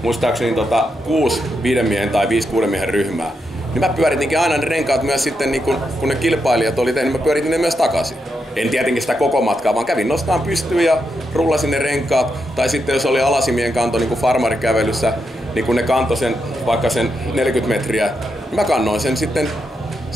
muistaakseni tota, kuusi viiden miehen tai viisi kuuden miehen ryhmää, niin mä pyöritinkin aina ne renkaat myös sitten, niin kun, kun ne kilpailijat oli tehnyt, niin mä pyöritin ne myös takaisin. En tietenkin sitä koko matkaa, vaan kävin nostaan pystyyn ja rullasin ne renkaat. Tai sitten jos oli alasimien kanto niin kuin farmarikävelyssä, niin kun ne kantoi sen, vaikka sen 40 metriä, niin mä kannoin sen sitten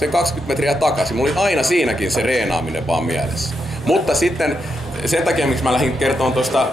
sen 20 metriä takaisin. Mulla oli aina siinäkin se reenaaminen vaan mielessä. Mutta sitten sen takia, miksi mä lähdin kertomaan tuosta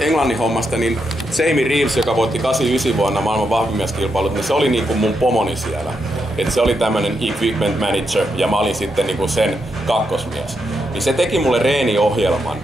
Englannin hommasta, niin Jamie Reeves, joka voitti 89 vuonna maailman vahvimmieskilpailut, niin se oli niin kuin mun pomoni siellä. Et se oli tämmönen equipment manager ja mä olin sitten niin kuin sen kakkosmies. Niin se teki mulle reeniohjelman.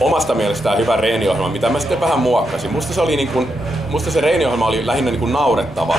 Omasta mielestään hyvä reeniohjelma, mitä mä sitten vähän muokkasin. Musta se, oli niin kuin, musta se reeniohjelma oli lähinnä niin kuin naurettava.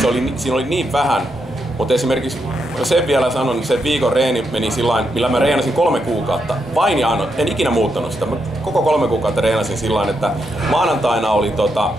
Se oli, siinä oli niin vähän mutta esimerkiksi sen vielä sanon, se viikon reeni meni sillä millä mä reenasin kolme kuukautta. Vain ja ainoa, en ikinä muuttanut sitä. Mä koko kolme kuukautta reenasin sillä että maanantaina oli tota,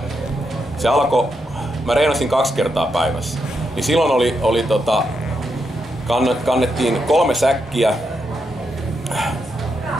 se alkoi, mä reenasin kaksi kertaa päivässä. Niin silloin oli, oli tota, kannet, kannettiin kolme säkkiä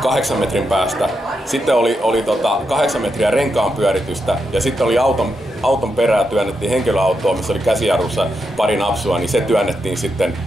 kahdeksan metrin päästä. Sitten oli, oli tota, kahdeksan metriä renkaan pyöritystä ja sitten oli auton, auton perää työnnettiin henkilöautoa, missä oli käsijarrussa pari napsua, niin se työnnettiin sitten,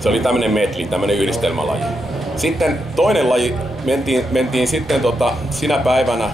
se oli tämmöinen medley, tämmöinen yhdistelmälaji. Sitten toinen laji, mentiin, mentiin sitten tota, sinä päivänä,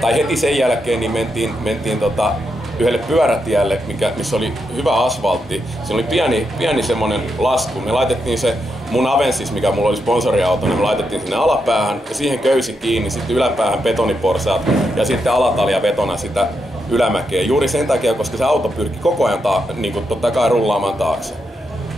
tai heti sen jälkeen, niin mentiin, mentiin tota, yhdelle pyörätielle, mikä, missä oli hyvä asfaltti. Se oli pieni, pieni semmonen lasku. Me laitettiin se mun Avensis, mikä mulla oli sponsoriauto, niin me laitettiin sinne alapäähän ja siihen köysi kiinni, sitten yläpäähän betoniporsaat ja sitten alatalia betona sitä ylämäkeä. Juuri sen takia, koska se auto pyrki koko ajan ta- niin kuin totta kai rullaamaan taakse.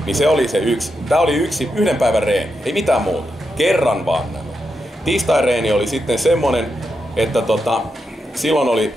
Niin se oli se yksi. Tää oli yksi yhden päivän reeni, ei mitään muuta. Kerran vaan nämä. Tiistai-reeni oli sitten semmonen, että tota, silloin oli,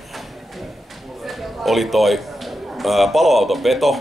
oli toi ää, paloauton veto.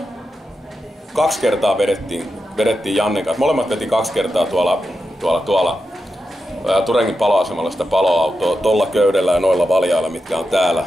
Kaksi kertaa vedettiin, vedettiin Jannen kanssa. Molemmat veti kaksi kertaa tuolla, tuolla, tuolla Turengin paloasemalla sitä paloautoa tolla köydellä ja noilla valjailla, mitkä on täällä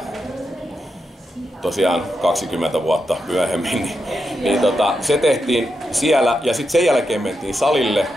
tosiaan 20 vuotta myöhemmin, niin, niin tota, se tehtiin siellä ja sitten sen jälkeen mentiin salille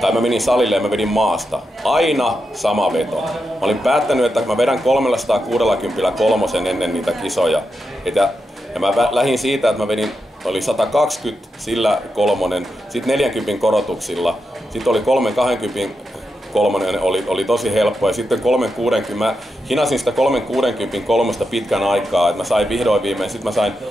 tai mä menin salille ja mä vedin maasta. Aina sama veto. Mä olin päättänyt, että mä vedän 360 kolmosen ennen niitä kisoja. Että, ja mä lähdin siitä, että mä vedin oli 120 sillä kolmonen, sitten 40 korotuksilla, sitten oli 320 kolmonen oli, oli tosi helppo ja sitten 360, mä hinasin sitä 360 kolmosta pitkän aikaa, että mä sain vihdoin viimein, sitten mä sain,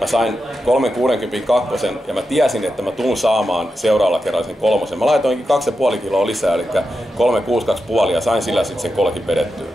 mä sain 360 kakkosen ja mä tiesin, että mä tuun saamaan seuraavalla kerralla sen kolmosen. Mä laitoinkin 2,5 kiloa lisää, eli 362,5 ja sain sillä sitten sen kolkin pedettyä.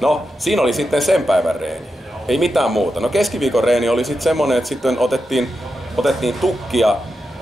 No, siinä oli sitten sen päivän reeni. Ei mitään muuta. No keskiviikon reeni oli sitten semmonen, että sitten otettiin, otettiin tukkia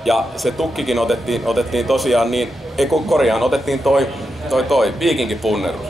ja se tukkikin otettiin, otettiin tosiaan niin, ei kun korjaan, otettiin toi, toi, toi viikinkipunnerus.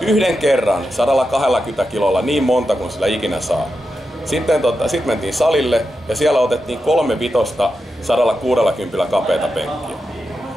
Yhden kerran 120 kilolla niin monta kuin sillä ikinä saa. Sitten tota, sit mentiin salille ja siellä otettiin kolme vitosta 160 kapeita penkkiä.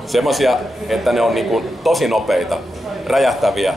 Semmosia, että ne on niinku tosi nopeita, räjähtäviä.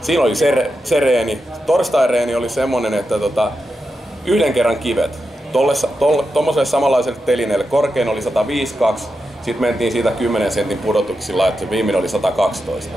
Siinä oli se, se reeni. Torstai-reeni oli semmonen, että tota, yhden kerran kivet. Tuommoiselle samanlaiselle telineelle korkein oli 152, sitten mentiin siitä 10 sentin pudotuksilla, että se viimeinen oli 112.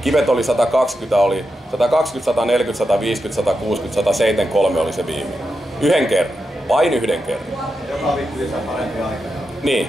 Kivet oli 120, oli 120, 140, 150, 160, 173 oli se viimeinen. Yhden kerran, vain yhden kerran. Joka viikko parempi aika. Niin,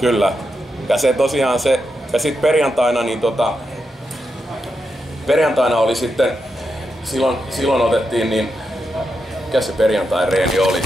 kyllä. Ja se tosiaan se, ja sitten perjantaina, niin tota, perjantaina oli sitten, silloin, silloin otettiin niin, mikä se perjantai reeni oli?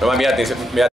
No mä mietin, se,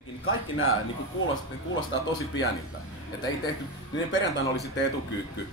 mietin kaikki nämä niin kuulostaa, kuulostaa tosi pieniltä. Että ei tehty, niin perjantaina oli sitten etukyykky,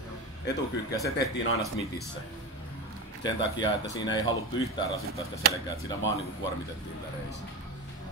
etukyykky ja se tehtiin aina Smithissä. Sen takia, että siinä ei haluttu yhtään rasittaa sitä selkää, että siinä vaan niin kuormitettiin tätä reisiä.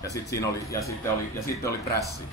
Ja sitten siinä oli, ja sitten oli, ja sitten oli prässi.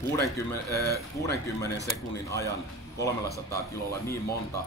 60, äh, 60 sekunnin ajan 300 kilolla niin monta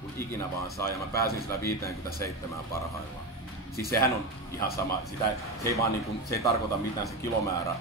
kuin ikinä vaan saa ja mä pääsin sillä 57 parhaillaan. Siis sehän on ihan sama, sitä, se, ei vaan niin kuin, se ei tarkoita mitään se kilomäärä,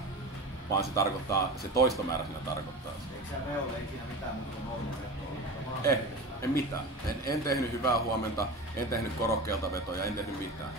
vaan se tarkoittaa, se toistomäärä siinä tarkoittaa. Eikö se Veolle ikinä mitään muuta kuin normaalia? En, en mitään. En, en tehnyt hyvää huomenta, en tehnyt korokkeelta vetoja, en tehnyt mitään.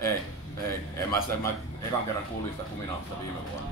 Ei, ei. ei mä, sitä, mä ekan kerran kuulin sitä kuminausta viime vuonna.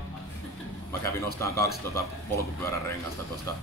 Mä kävin ostamaan kaksi tota polkupyörän rengasta tuosta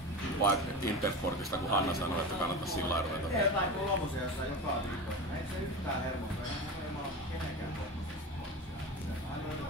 Intersportista, kun Hanna sanoi, että kannattaa sillä lailla ruveta. Ei jotain kolmosia jossain joka viikko. Ei se yhtään hermoa. Ei varmaan kenenkään kolmosia.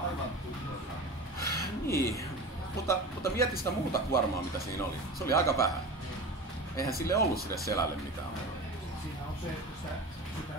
Aivan. Niin, mutta, mutta mieti sitä muuta kuormaa, mitä siinä oli. Se oli aika vähän. Eihän sille ollut sille selälle mitään muuta. Siinä on se, että sitä,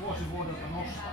vuosi vuodelta nostaa.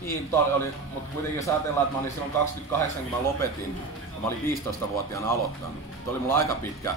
Niin, toi oli, mutta kuitenkin jos ajatellaan, että mä olin silloin 28, kun mä lopetin, ja mä olin 15-vuotiaana aloittanut. Tuo oli mulla aika pitkä,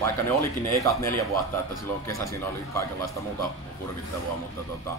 vaikka ne olikin ne ekat neljä vuotta, että silloin kesäisin oli kaikenlaista muuta kurvittelua, mutta tota,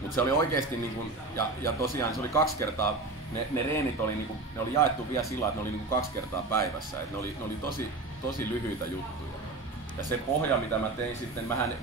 mutta se oli oikeasti niin kuin, ja, ja tosiaan se oli kaksi kertaa, ne, ne reenit oli, niin kuin, ne oli jaettu vielä sillä, että ne oli niin kaksi kertaa päivässä, että ne oli, ne oli tosi, tosi lyhyitä juttuja. Ja se pohja, mitä mä tein sitten, mähän,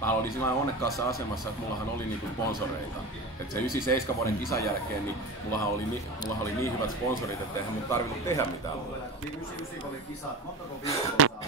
mä olin siinä onnekkaassa asemassa, että mullahan oli niinku sponsoreita. Et se 97 vuoden kisan jälkeen, niin mullahan oli, mullahan oli niin hyvät sponsorit, että eihän mun tarvinnut tehdä mitään muuta. 99 oli kisat. Montako viikkoa?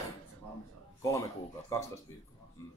Kolme kuukautta, 12 viikkoa. Mm.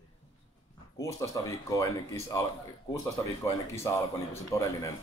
16 viikkoa ennen kisa, al- 16 viikkoa ennen kisa alkoi niin se todellinen,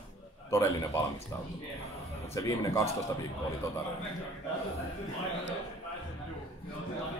todellinen valmistautuminen. Mut se viimeinen 12 viikkoa oli tota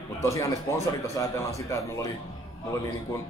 Mutta tosiaan ne sponsorit, jos ajatellaan sitä, että mulla oli, mulla oli niin kuin,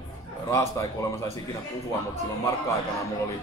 rahasta ei kuulemma saisi ikinä puhua, mutta silloin markka-aikana mulla oli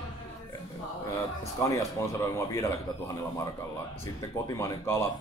äh, Scania sponsoroi mua 50 000 markalla. Sitten kotimainen kala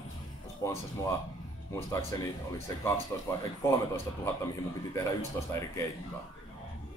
sponssasi mua muistaakseni oli se 12 vai ei, 13 000, mihin mun piti tehdä 11 eri keikkaa.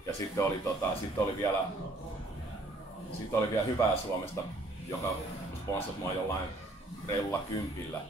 Ja sitten oli, tota, sitten oli vielä sitten oli vielä hyvää Suomesta, joka sponssasi mua jollain reilulla kympillä.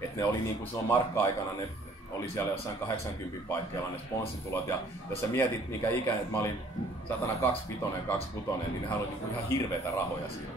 Et ne oli niinku silloin markka-aikana, ne oli siellä jossain 80 paikkeilla ne sponssitulot. Ja jos sä mietit mikä ikäinen, että mä olin satana 25 26 niin nehän oli niinku ihan hirveitä rahoja siinä.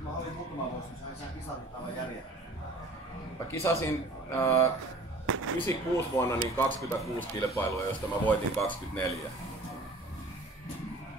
Mä olin muutama vuosi, kun sain sen kisatit aivan järjettä. Mä kisasin äh, 96 vuonna niin 26 kilpailua, josta mä voitin 24.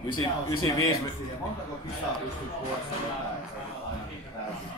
9, 95, Ja montako kisaa pystyt vuodessa vetämään ja se on aina täysin.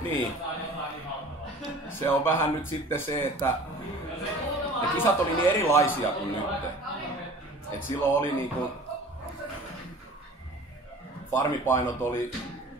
Niin. Se on vähän nyt sitten se, että ne kisat oli niin erilaisia kuin nyt. Et silloin oli niinku, farmipainot oli,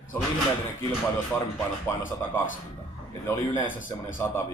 se oli ihmeellinen kilpailu, jos farmipainot paino 120. Et ne oli yleensä semmoinen 100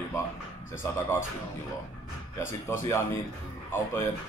se 120 kiloa. Ja sitten tosiaan niin autojen,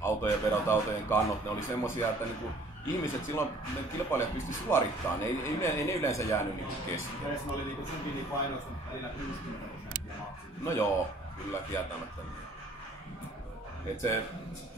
autojen vedot, autojen kannot, ne oli semmosia, että niinku, ihmiset silloin, ne kilpailijat pysty suorittamaan, ne ei, ei, yle- ei ne yleensä jäänyt niinku kesken. Ne oli niinku sun kiinni painoista välillä 60 prosenttia. No joo, kyllä kieltämättä. Et se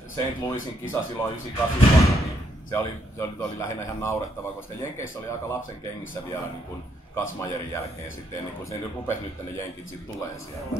St. Louisin kisa silloin 98 vuonna, niin se oli, se oli, oli lähinnä ihan naurettava, koska Jenkeissä oli aika lapsen kengissä vielä niin kuin Kasmajerin jälkeen sitten, niin kun se nyt rupesi nyt ne jenkit sitten tulee sieltä.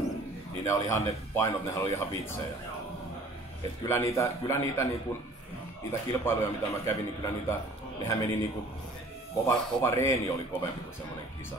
Niin ne oli ihan ne painot, ne oli ihan vitsejä. Et kyllä niitä, kyllä niitä, niin kuin, niitä kilpailuja, mitä mä kävin, niin kyllä niitä, nehän meni niin kuin, kova, kova reeni oli kovempi kuin semmoinen kisa.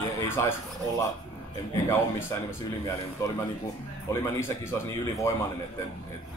Et ei saisi olla, en, enkä ole missään nimessä ylimielinen, mutta olin mä, niin kuin, olin mä niissä kisoissa niin ylivoimainen, että, että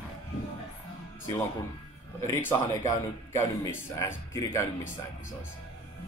silloin kun Riksahan ei käynyt, käynyt missään, Kiri käynyt missään kisoissa.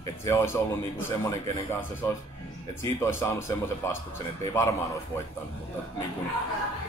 Että se olisi ollut niinku semmoinen, kenen kanssa se olisi, että siitä olisi saanut semmoisen vastuksen, että ei varmaan olisi voittanut mutta niinku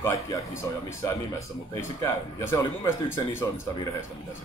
kaikkia kisoja missään nimessä, mutta ei se käynyt. Ja se oli mun mielestä yksi sen isoimmista virheistä, mitä se.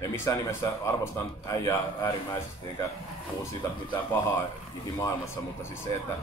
En missään nimessä arvostan äijää äärimmäisesti, enkä puhu siitä mitään pahaa maailmassa, mutta siis se, että...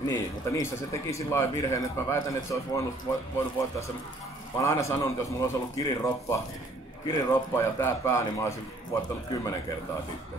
Niin, mutta niissä se teki sillä virheen, että mä väitän, että se olisi voinut, vo- voinut voittaa sen. Mä oon aina sanonut, että jos mulla olisi ollut Kirin roppa, Kirin roppa ja tää pää, niin mä olisin voittanut kymmenen kertaa sitten.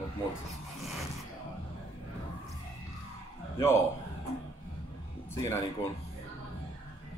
Mut, mut. Joo. Siinä niin kuin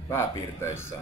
pääpiirteissä.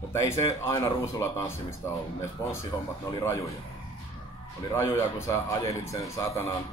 Mutta ei se aina ruusulla tanssimista ollut. Ne sponssihommat, ne oli rajuja. Oli rajuja, kun sä ajelit sen satanan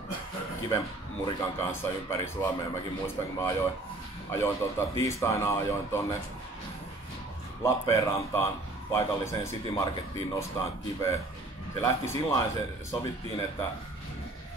kiven murikan kanssa ympäri Suomea. Mäkin muistan, kun mä ajoin, ajoin tota, tiistaina ajoin tonne Lappeenrantaan paikalliseen City Markettiin nostaan kiveä. Se lähti sillä se sovittiin, että,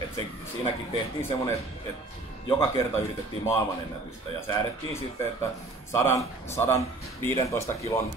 että se, siinäkin tehtiin semmoinen, että, että joka kerta yritettiin maailmanennätystä ja säädettiin sitten, että 100, 115 kilon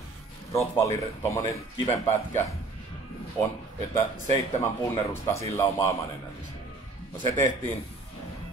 Rottwallin tommonen kivenpätkä on, että seitsemän punnerusta sillä on maailmanennätys. No se tehtiin,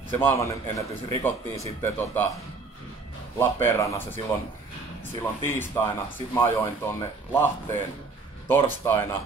se maailmanennätys rikottiin sitten tota Lappeenrannassa silloin, silloin tiistaina. Sitten mä ajoin tonne Lahteen torstaina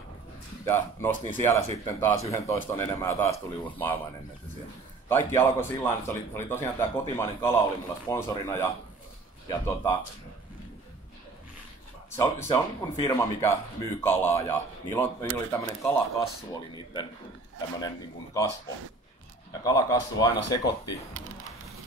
ja nostin siellä sitten taas 11 enemmän ja taas tuli uusi maailmanennätys. Ja Kaikki alkoi sillä tavalla, että se oli, se oli tosiaan tämä kotimainen kala oli mulla sponsorina ja, ja tota, se on, se on niin firma, mikä myy kalaa ja niillä, on, niillä oli tämmöinen kalakassu, oli niiden tämmöinen niin kasvo. Ja kalakassu aina sekoitti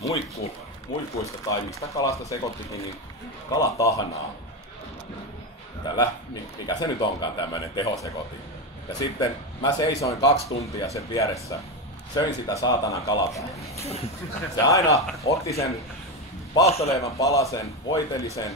muikku, muikuista tai mistä kalasta sekoittikin, niin kalatahnaa. Tällä, mikä se nyt onkaan tämmöinen tehosekotin. Ja sitten mä seisoin kaksi tuntia sen vieressä, söin sitä saatanan kalatahnaa. Se aina otti sen paahtoleivän palasen, voiteli sen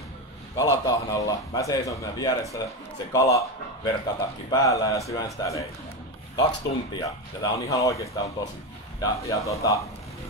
kalatahnalla. Mä seison siinä vieressä, se kala verkkatakki päällä ja syön sitä leipää. Kaksi tuntia. Ja tää on ihan oikeastaan tosi. Ja, ja tota,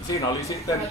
siinä oli sitten,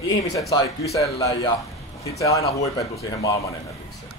ihmiset sai kysellä ja sitten se aina huipentui siihen maailmanennätykseen.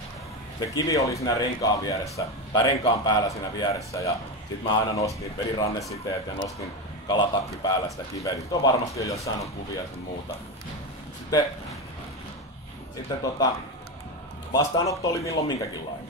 Se kivi oli siinä renkaan vieressä, tai renkaan päällä siinä vieressä ja sitten mä aina nostin, vedin rannesiteet ja nostin kalatakki päällä sitä kiveä. Nyt on varmasti jo jossain on kuvia sun muuta. Sitten, sitten tota, vastaanotto oli milloin minkäkinlainen.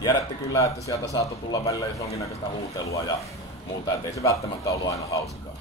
Tiedätte kyllä, että sieltä saattoi tulla välillä jonkinnäköistä huutelua ja muuta, ettei se välttämättä ollut aina hauskaa.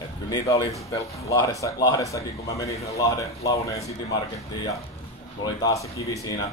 Et kyllä niitä oli sitten Lahdessa, Lahdessakin, kun mä menin sinne Lahden Launeen City ja mulla oli taas se kivi siinä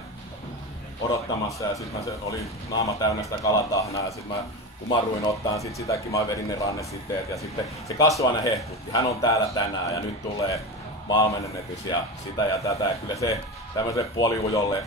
odottamassa ja sitten se oli naama täynnä sitä kalatahnaa ja sitten mä kumarruin ottaan sit sitäkin, mä vedin ne rannesiteet ja sitten se kasvu aina hehkutti. Hän on täällä tänään ja nyt tulee maailmanennätys ja sitä ja tätä. Ja kyllä se tämmöiselle puoliujolle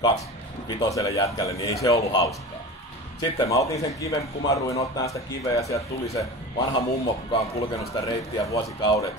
kaksi vitoselle jätkälle, niin ei se ollut hauskaa. Sitten mä otin sen kiven, kumarruin ottaa sitä kiveä ja sieltä tuli se vanha mummo, joka on kulkenut sitä reittiä vuosikaudet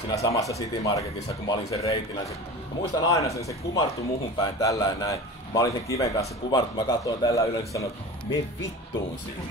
siinä samassa City Marketissa, kun mä olin sen reitillä. Mä muistan aina sen, se kumartui muhun päin tällä näin. Mä olin sen kiven kanssa kumartu, mä katsoin tällä ylös ja sanoin, me vittuun siitä.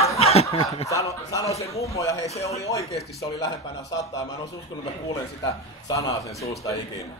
sano, sano se mummo ja hei se oli oikeesti, se oli lähempänä sataa. Mä en olisi uskonut, että kuulen sitä sanaa sen suusta ikinä.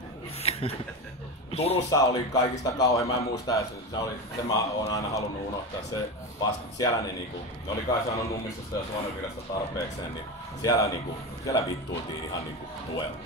Turussa oli kaikista kauhean, mä en muista edes, se oli, se mä oon aina halunnut unohtaa, se vasta, siellä ne niinku, ne oli kai saanut nummistosta ja Suomenvirrasta tarpeekseen, niin siellä niinku, siellä vittuutiin ihan niinku tuella.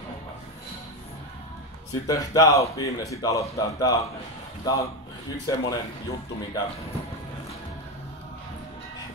Sitten tää on viimeinen sit aloittaa, tää on, tää on yksi semmonen juttu, mikä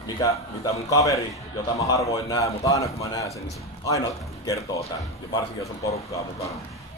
mikä, mitä mun kaveri, jota mä harvoin näen, mutta aina kun mä näen sen, niin se aina kertoo tämän, ja varsinkin jos on porukkaa mukana.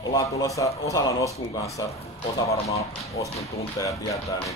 Ollaan tulossa Osalan Oskun kanssa, osa varmaan Oskun tuntee ja tietää, niin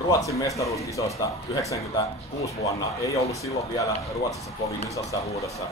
Ruotsin mestaruuskisoista 96 vuonna ei ollut silloin vielä Ruotsissa kovin isossa huudossa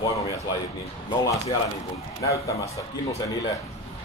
voimamieslajit, niin me ollaan siellä niin kuin näyttämässä. Kinnusen Ile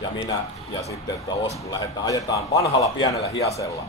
ja minä ja sitten että Osku lähdetään, ajetaan vanhalla pienellä hiasella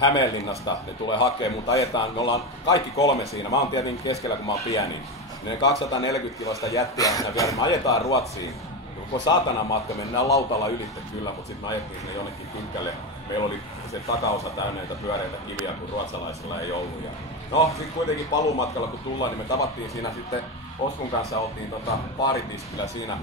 Hämeenlinnasta, ne tulee hakemaan, mutta ajetaan, me ollaan kaikki kolme siinä, mä oon tietenkin keskellä kun mä oon pieni. Ne 240 kilosta jättiä siinä vielä, me ajetaan Ruotsiin. Koko saatana matka mennään lautalla ylitte kyllä, mutta sitten me ajettiin sinne jonnekin pitkälle. Meillä oli se takaosa täynnä niitä pyöreitä kiviä, kun ruotsalaisilla ei ollut. Ja no, sitten kuitenkin paluumatkalla kun tullaan, niin me tavattiin siinä sitten Oskun kanssa oltiin tota, baaritiskillä siinä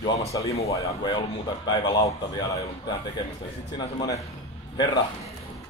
juomassa limua ja kun ei ollut muuta päivä lautta vielä, ei ollut mitään tekemistä. Niin sitten siinä semmonen herra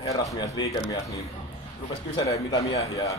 herrasmies, liikemies, niin rupesi kyselemään mitä miehiä. Ja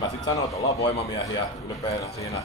mä sitten sanoin, että ollaan voimamiehiä ylpeänä siinä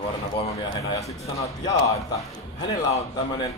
nuorena voimamiehenä. Ja sitten sanoin, että jaa, että hänellä on tämmöinen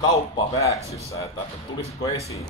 kauppa Vääksyssä, että, että tulisitko esiin.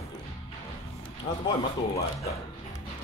Mä että voin mä tulla, että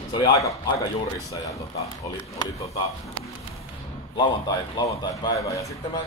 se oli aika, aika jurissa ja tota, oli, oli tota, lauantai, lauantai päivä ja sitten mä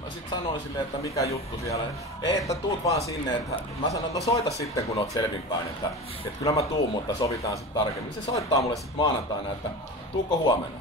mä sit sanoin sille, että mikä juttu siellä. Ei, että tuut vaan sinne. Että mä sanoin, että no soita sitten, kun oot selvinpäin. Että, että kyllä mä tuun, mutta sovitaan sitten tarkemmin. Se soittaa mulle sitten maanantaina, että tuukko huomenna.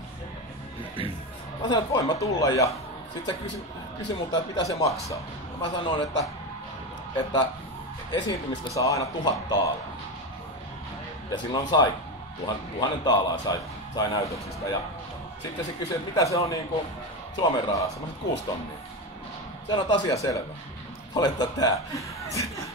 Mä sanoin, että voin mä tulla ja sitten se kysyi, kysyi multa, että mitä se maksaa. Ja mä sanoin, että, että esiintymistä saa aina tuhat taalaa. Ja silloin sai. Tuhan, tuhannen taalaa sai, sai näytöksistä. Ja sitten se kysyi, että mitä se on niin kuin Suomen rahassa. Mä sanoin, tonnia. Se on asia selvä. Oletta tää.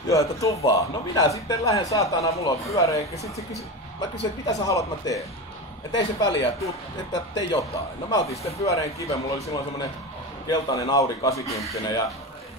Joo, että tuu vaan. No minä sitten lähden saatana, mulla on pyöreä. Ja sit se kysy, mä kysyin, että mitä sä haluat mä teen? Että ei se väliä, tuu, että tee jotain. No mä otin sitten pyöreän kiven, mulla oli silloin semmonen keltainen Audi 80 ja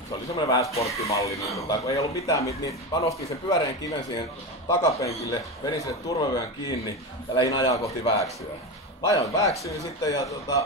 se oli semmoinen vähän sporttimalli, niin, tota, kun ei ollut mitään, niin mä nostin sen pyöreän kiven siihen takapenkille, vedin sen turvavyön kiinni ja lähdin ajaa kohti Vääksyä. Ajoin Vääksyyn sitten ja tota,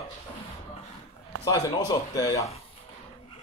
sain sen osoitteen ja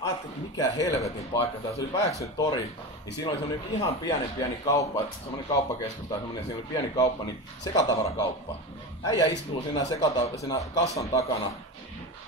ajattelin, että mikä helvetin paikka tämä. Se oli Vääksyn tori, niin siinä oli semmoinen ihan pieni pieni kauppa, semmoinen kauppakeskus tai semmoinen, siinä oli pieni kauppa, niin sekatavarakauppa. Äijä istuu siinä, sekata, siinä kassan takana.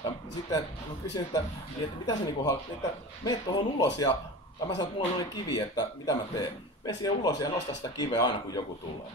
Ja sitten mä kysyin, että, että mitä se niinku haluat, että meet tuohon ulos ja, ja mä sanoin, että mulla on kivi, että mitä mä teen. Mene siihen ulos ja nosta sitä kiveä aina kun joku tulee.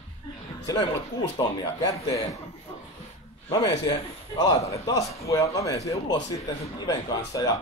Se löi mulle kuusi tonnia käteen. Mä menen siihen, mä laitan ne taskuun ja mä menen siihen ulos sitten sen kiven kanssa ja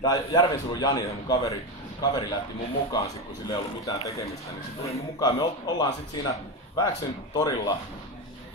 tää Järvensurun Jani, mun kaveri, kaveri lähti mun mukaan sit, kun sillä ei ollut mitään tekemistä, niin se tuli mun mukaan. Me ollaan sitten siinä Vääksyn torilla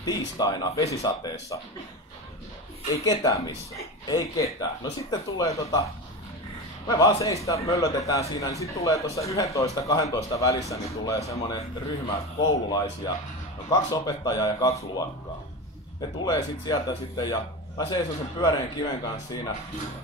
tiistaina vesisateessa. Ei ketään missä. Ei ketään. No sitten tulee tota, me vaan seistä möllötetään siinä, niin sitten tulee tuossa 11-12 välissä, niin tulee semmonen ryhmä koululaisia. No kaksi opettajaa ja kaksi luokkaa. Ne tulee sitten sieltä sitten ja mä seison sen pyöreän kiven kanssa siinä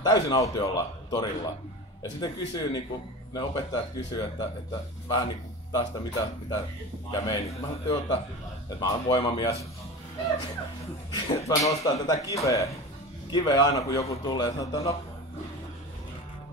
täysin autiolla torilla. Ja sitten kysyy, niin kuin, ne opettajat kysyy, että, että vähän niin kuin tästä mitä, mitä, mikä meni. Mä sanoin, että, että mä oon voimamies. mä nostan tätä kiveä, kiveä aina kun joku tulee. Ja sanon, että no,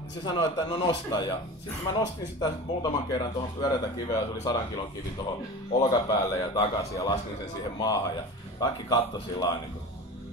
se sanoi, että no nosta. Ja sitten mä nostin sitä muutaman kerran tuohon pyöreitä kiveä, se oli sadan kilon kivi tuohon olkapäälle ja takaisin ja laskin sen siihen maahan. Ja kaikki katto sillä niin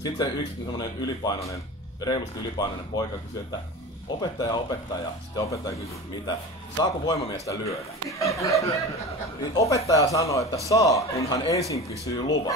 Sitten yksi semmoinen ylipainoinen, reilusti ylipainoinen poika kysyi, että opettaja, opettaja. Sitten opettaja kysyi, mitä? Saako voimamiestä lyödä? Niin opettaja sanoi, että saa, kunhan ensin kysyy luvan.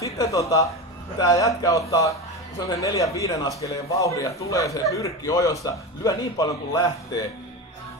Sitten tota, tää jätkä ottaa sellainen neljän viiden askeleen ja tulee se nyrkki ojossa, lyö niin paljon kuin lähtee.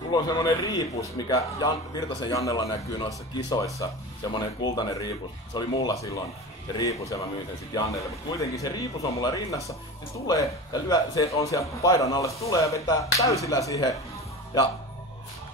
Mulla on semmonen riipus, mikä Jan, Virtasen Jannella näkyy noissa kisoissa, semmonen kultainen riipus. Se oli mulla silloin se riipus ja mä myin sen sitten Jannelle. Mutta kuitenkin se riipus on mulla rinnassa. Se tulee ja lyö, se on siellä paidan alla, se tulee ja vetää täysillä siihen. Ja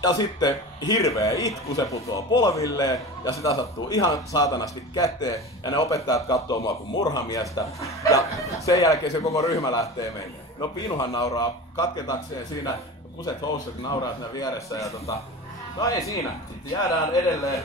Ja sitten hirveä itku, se putoaa polvilleen ja sitä sattuu ihan saatanasti käteen. Ja ne opettajat katsoo mua kuin murhamiestä. Ja sen jälkeen se koko ryhmä lähtee menemään. No Piinuhan nauraa katketakseen siinä, kuset housut nauraa siinä vieressä ja tota, no ei siinä. Sitten jäädään edelleen,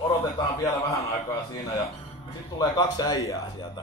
odotetaan vielä vähän aikaa siinä ja sitten tulee kaksi äijää sieltä.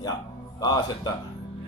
Ja taas, että,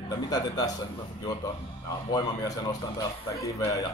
että mitä te tässä, no, että voimamies ja nostan tätä kiveä ja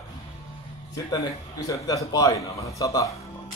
sitten ne kysyivät, mitä se painaa. Mä sanoin, että 100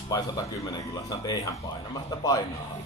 vai 110 kiloa. Sanoin, että eihän paina. Mä sanoin, painaa.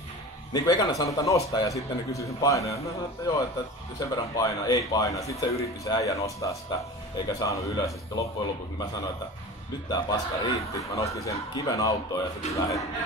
Niin kuin ekana sanoi, että nostaa ja sitten ne kysyi sen painaa. Mä sanoin, että joo, että sen verran painaa, ei painaa. Sitten se yritti se äijä nostaa sitä, eikä saanut ylös. Ja sitten loppujen lopuksi mä sanoin, että nyt tää paska riitti. Mä nostin sen kiven autoon ja sitten lähettiin.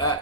Ää,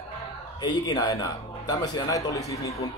ei ikinä enää. Tämmöisiä näitä oli siis niin kuin,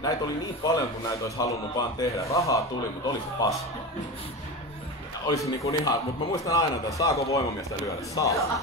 näitä oli niin paljon kuin näitä olisi halunnut vaan tehdä. Rahaa tuli, mutta oli se paska olisi niinku ihan, mutta mä muistan aina, että saako voimamiestä lyödä? Saa.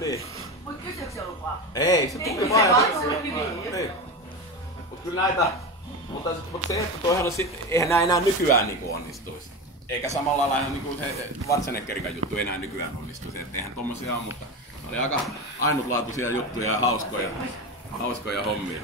niin. Mut kysyykö se lupaa? Ei, se tuli Ei, vaan. se vaan tuli niin. niin. Mut kyllä näitä, mutta, mutta se, että toihan on sit, eihän nää enää nykyään niinku onnistuisi. Eikä samalla lailla niinku se Schwarzeneggerikan juttu enää nykyään onnistuisi. Et eihän tommosia ole, mutta oli aika ainutlaatuisia juttuja ja hauskoja, hauskoja hommia.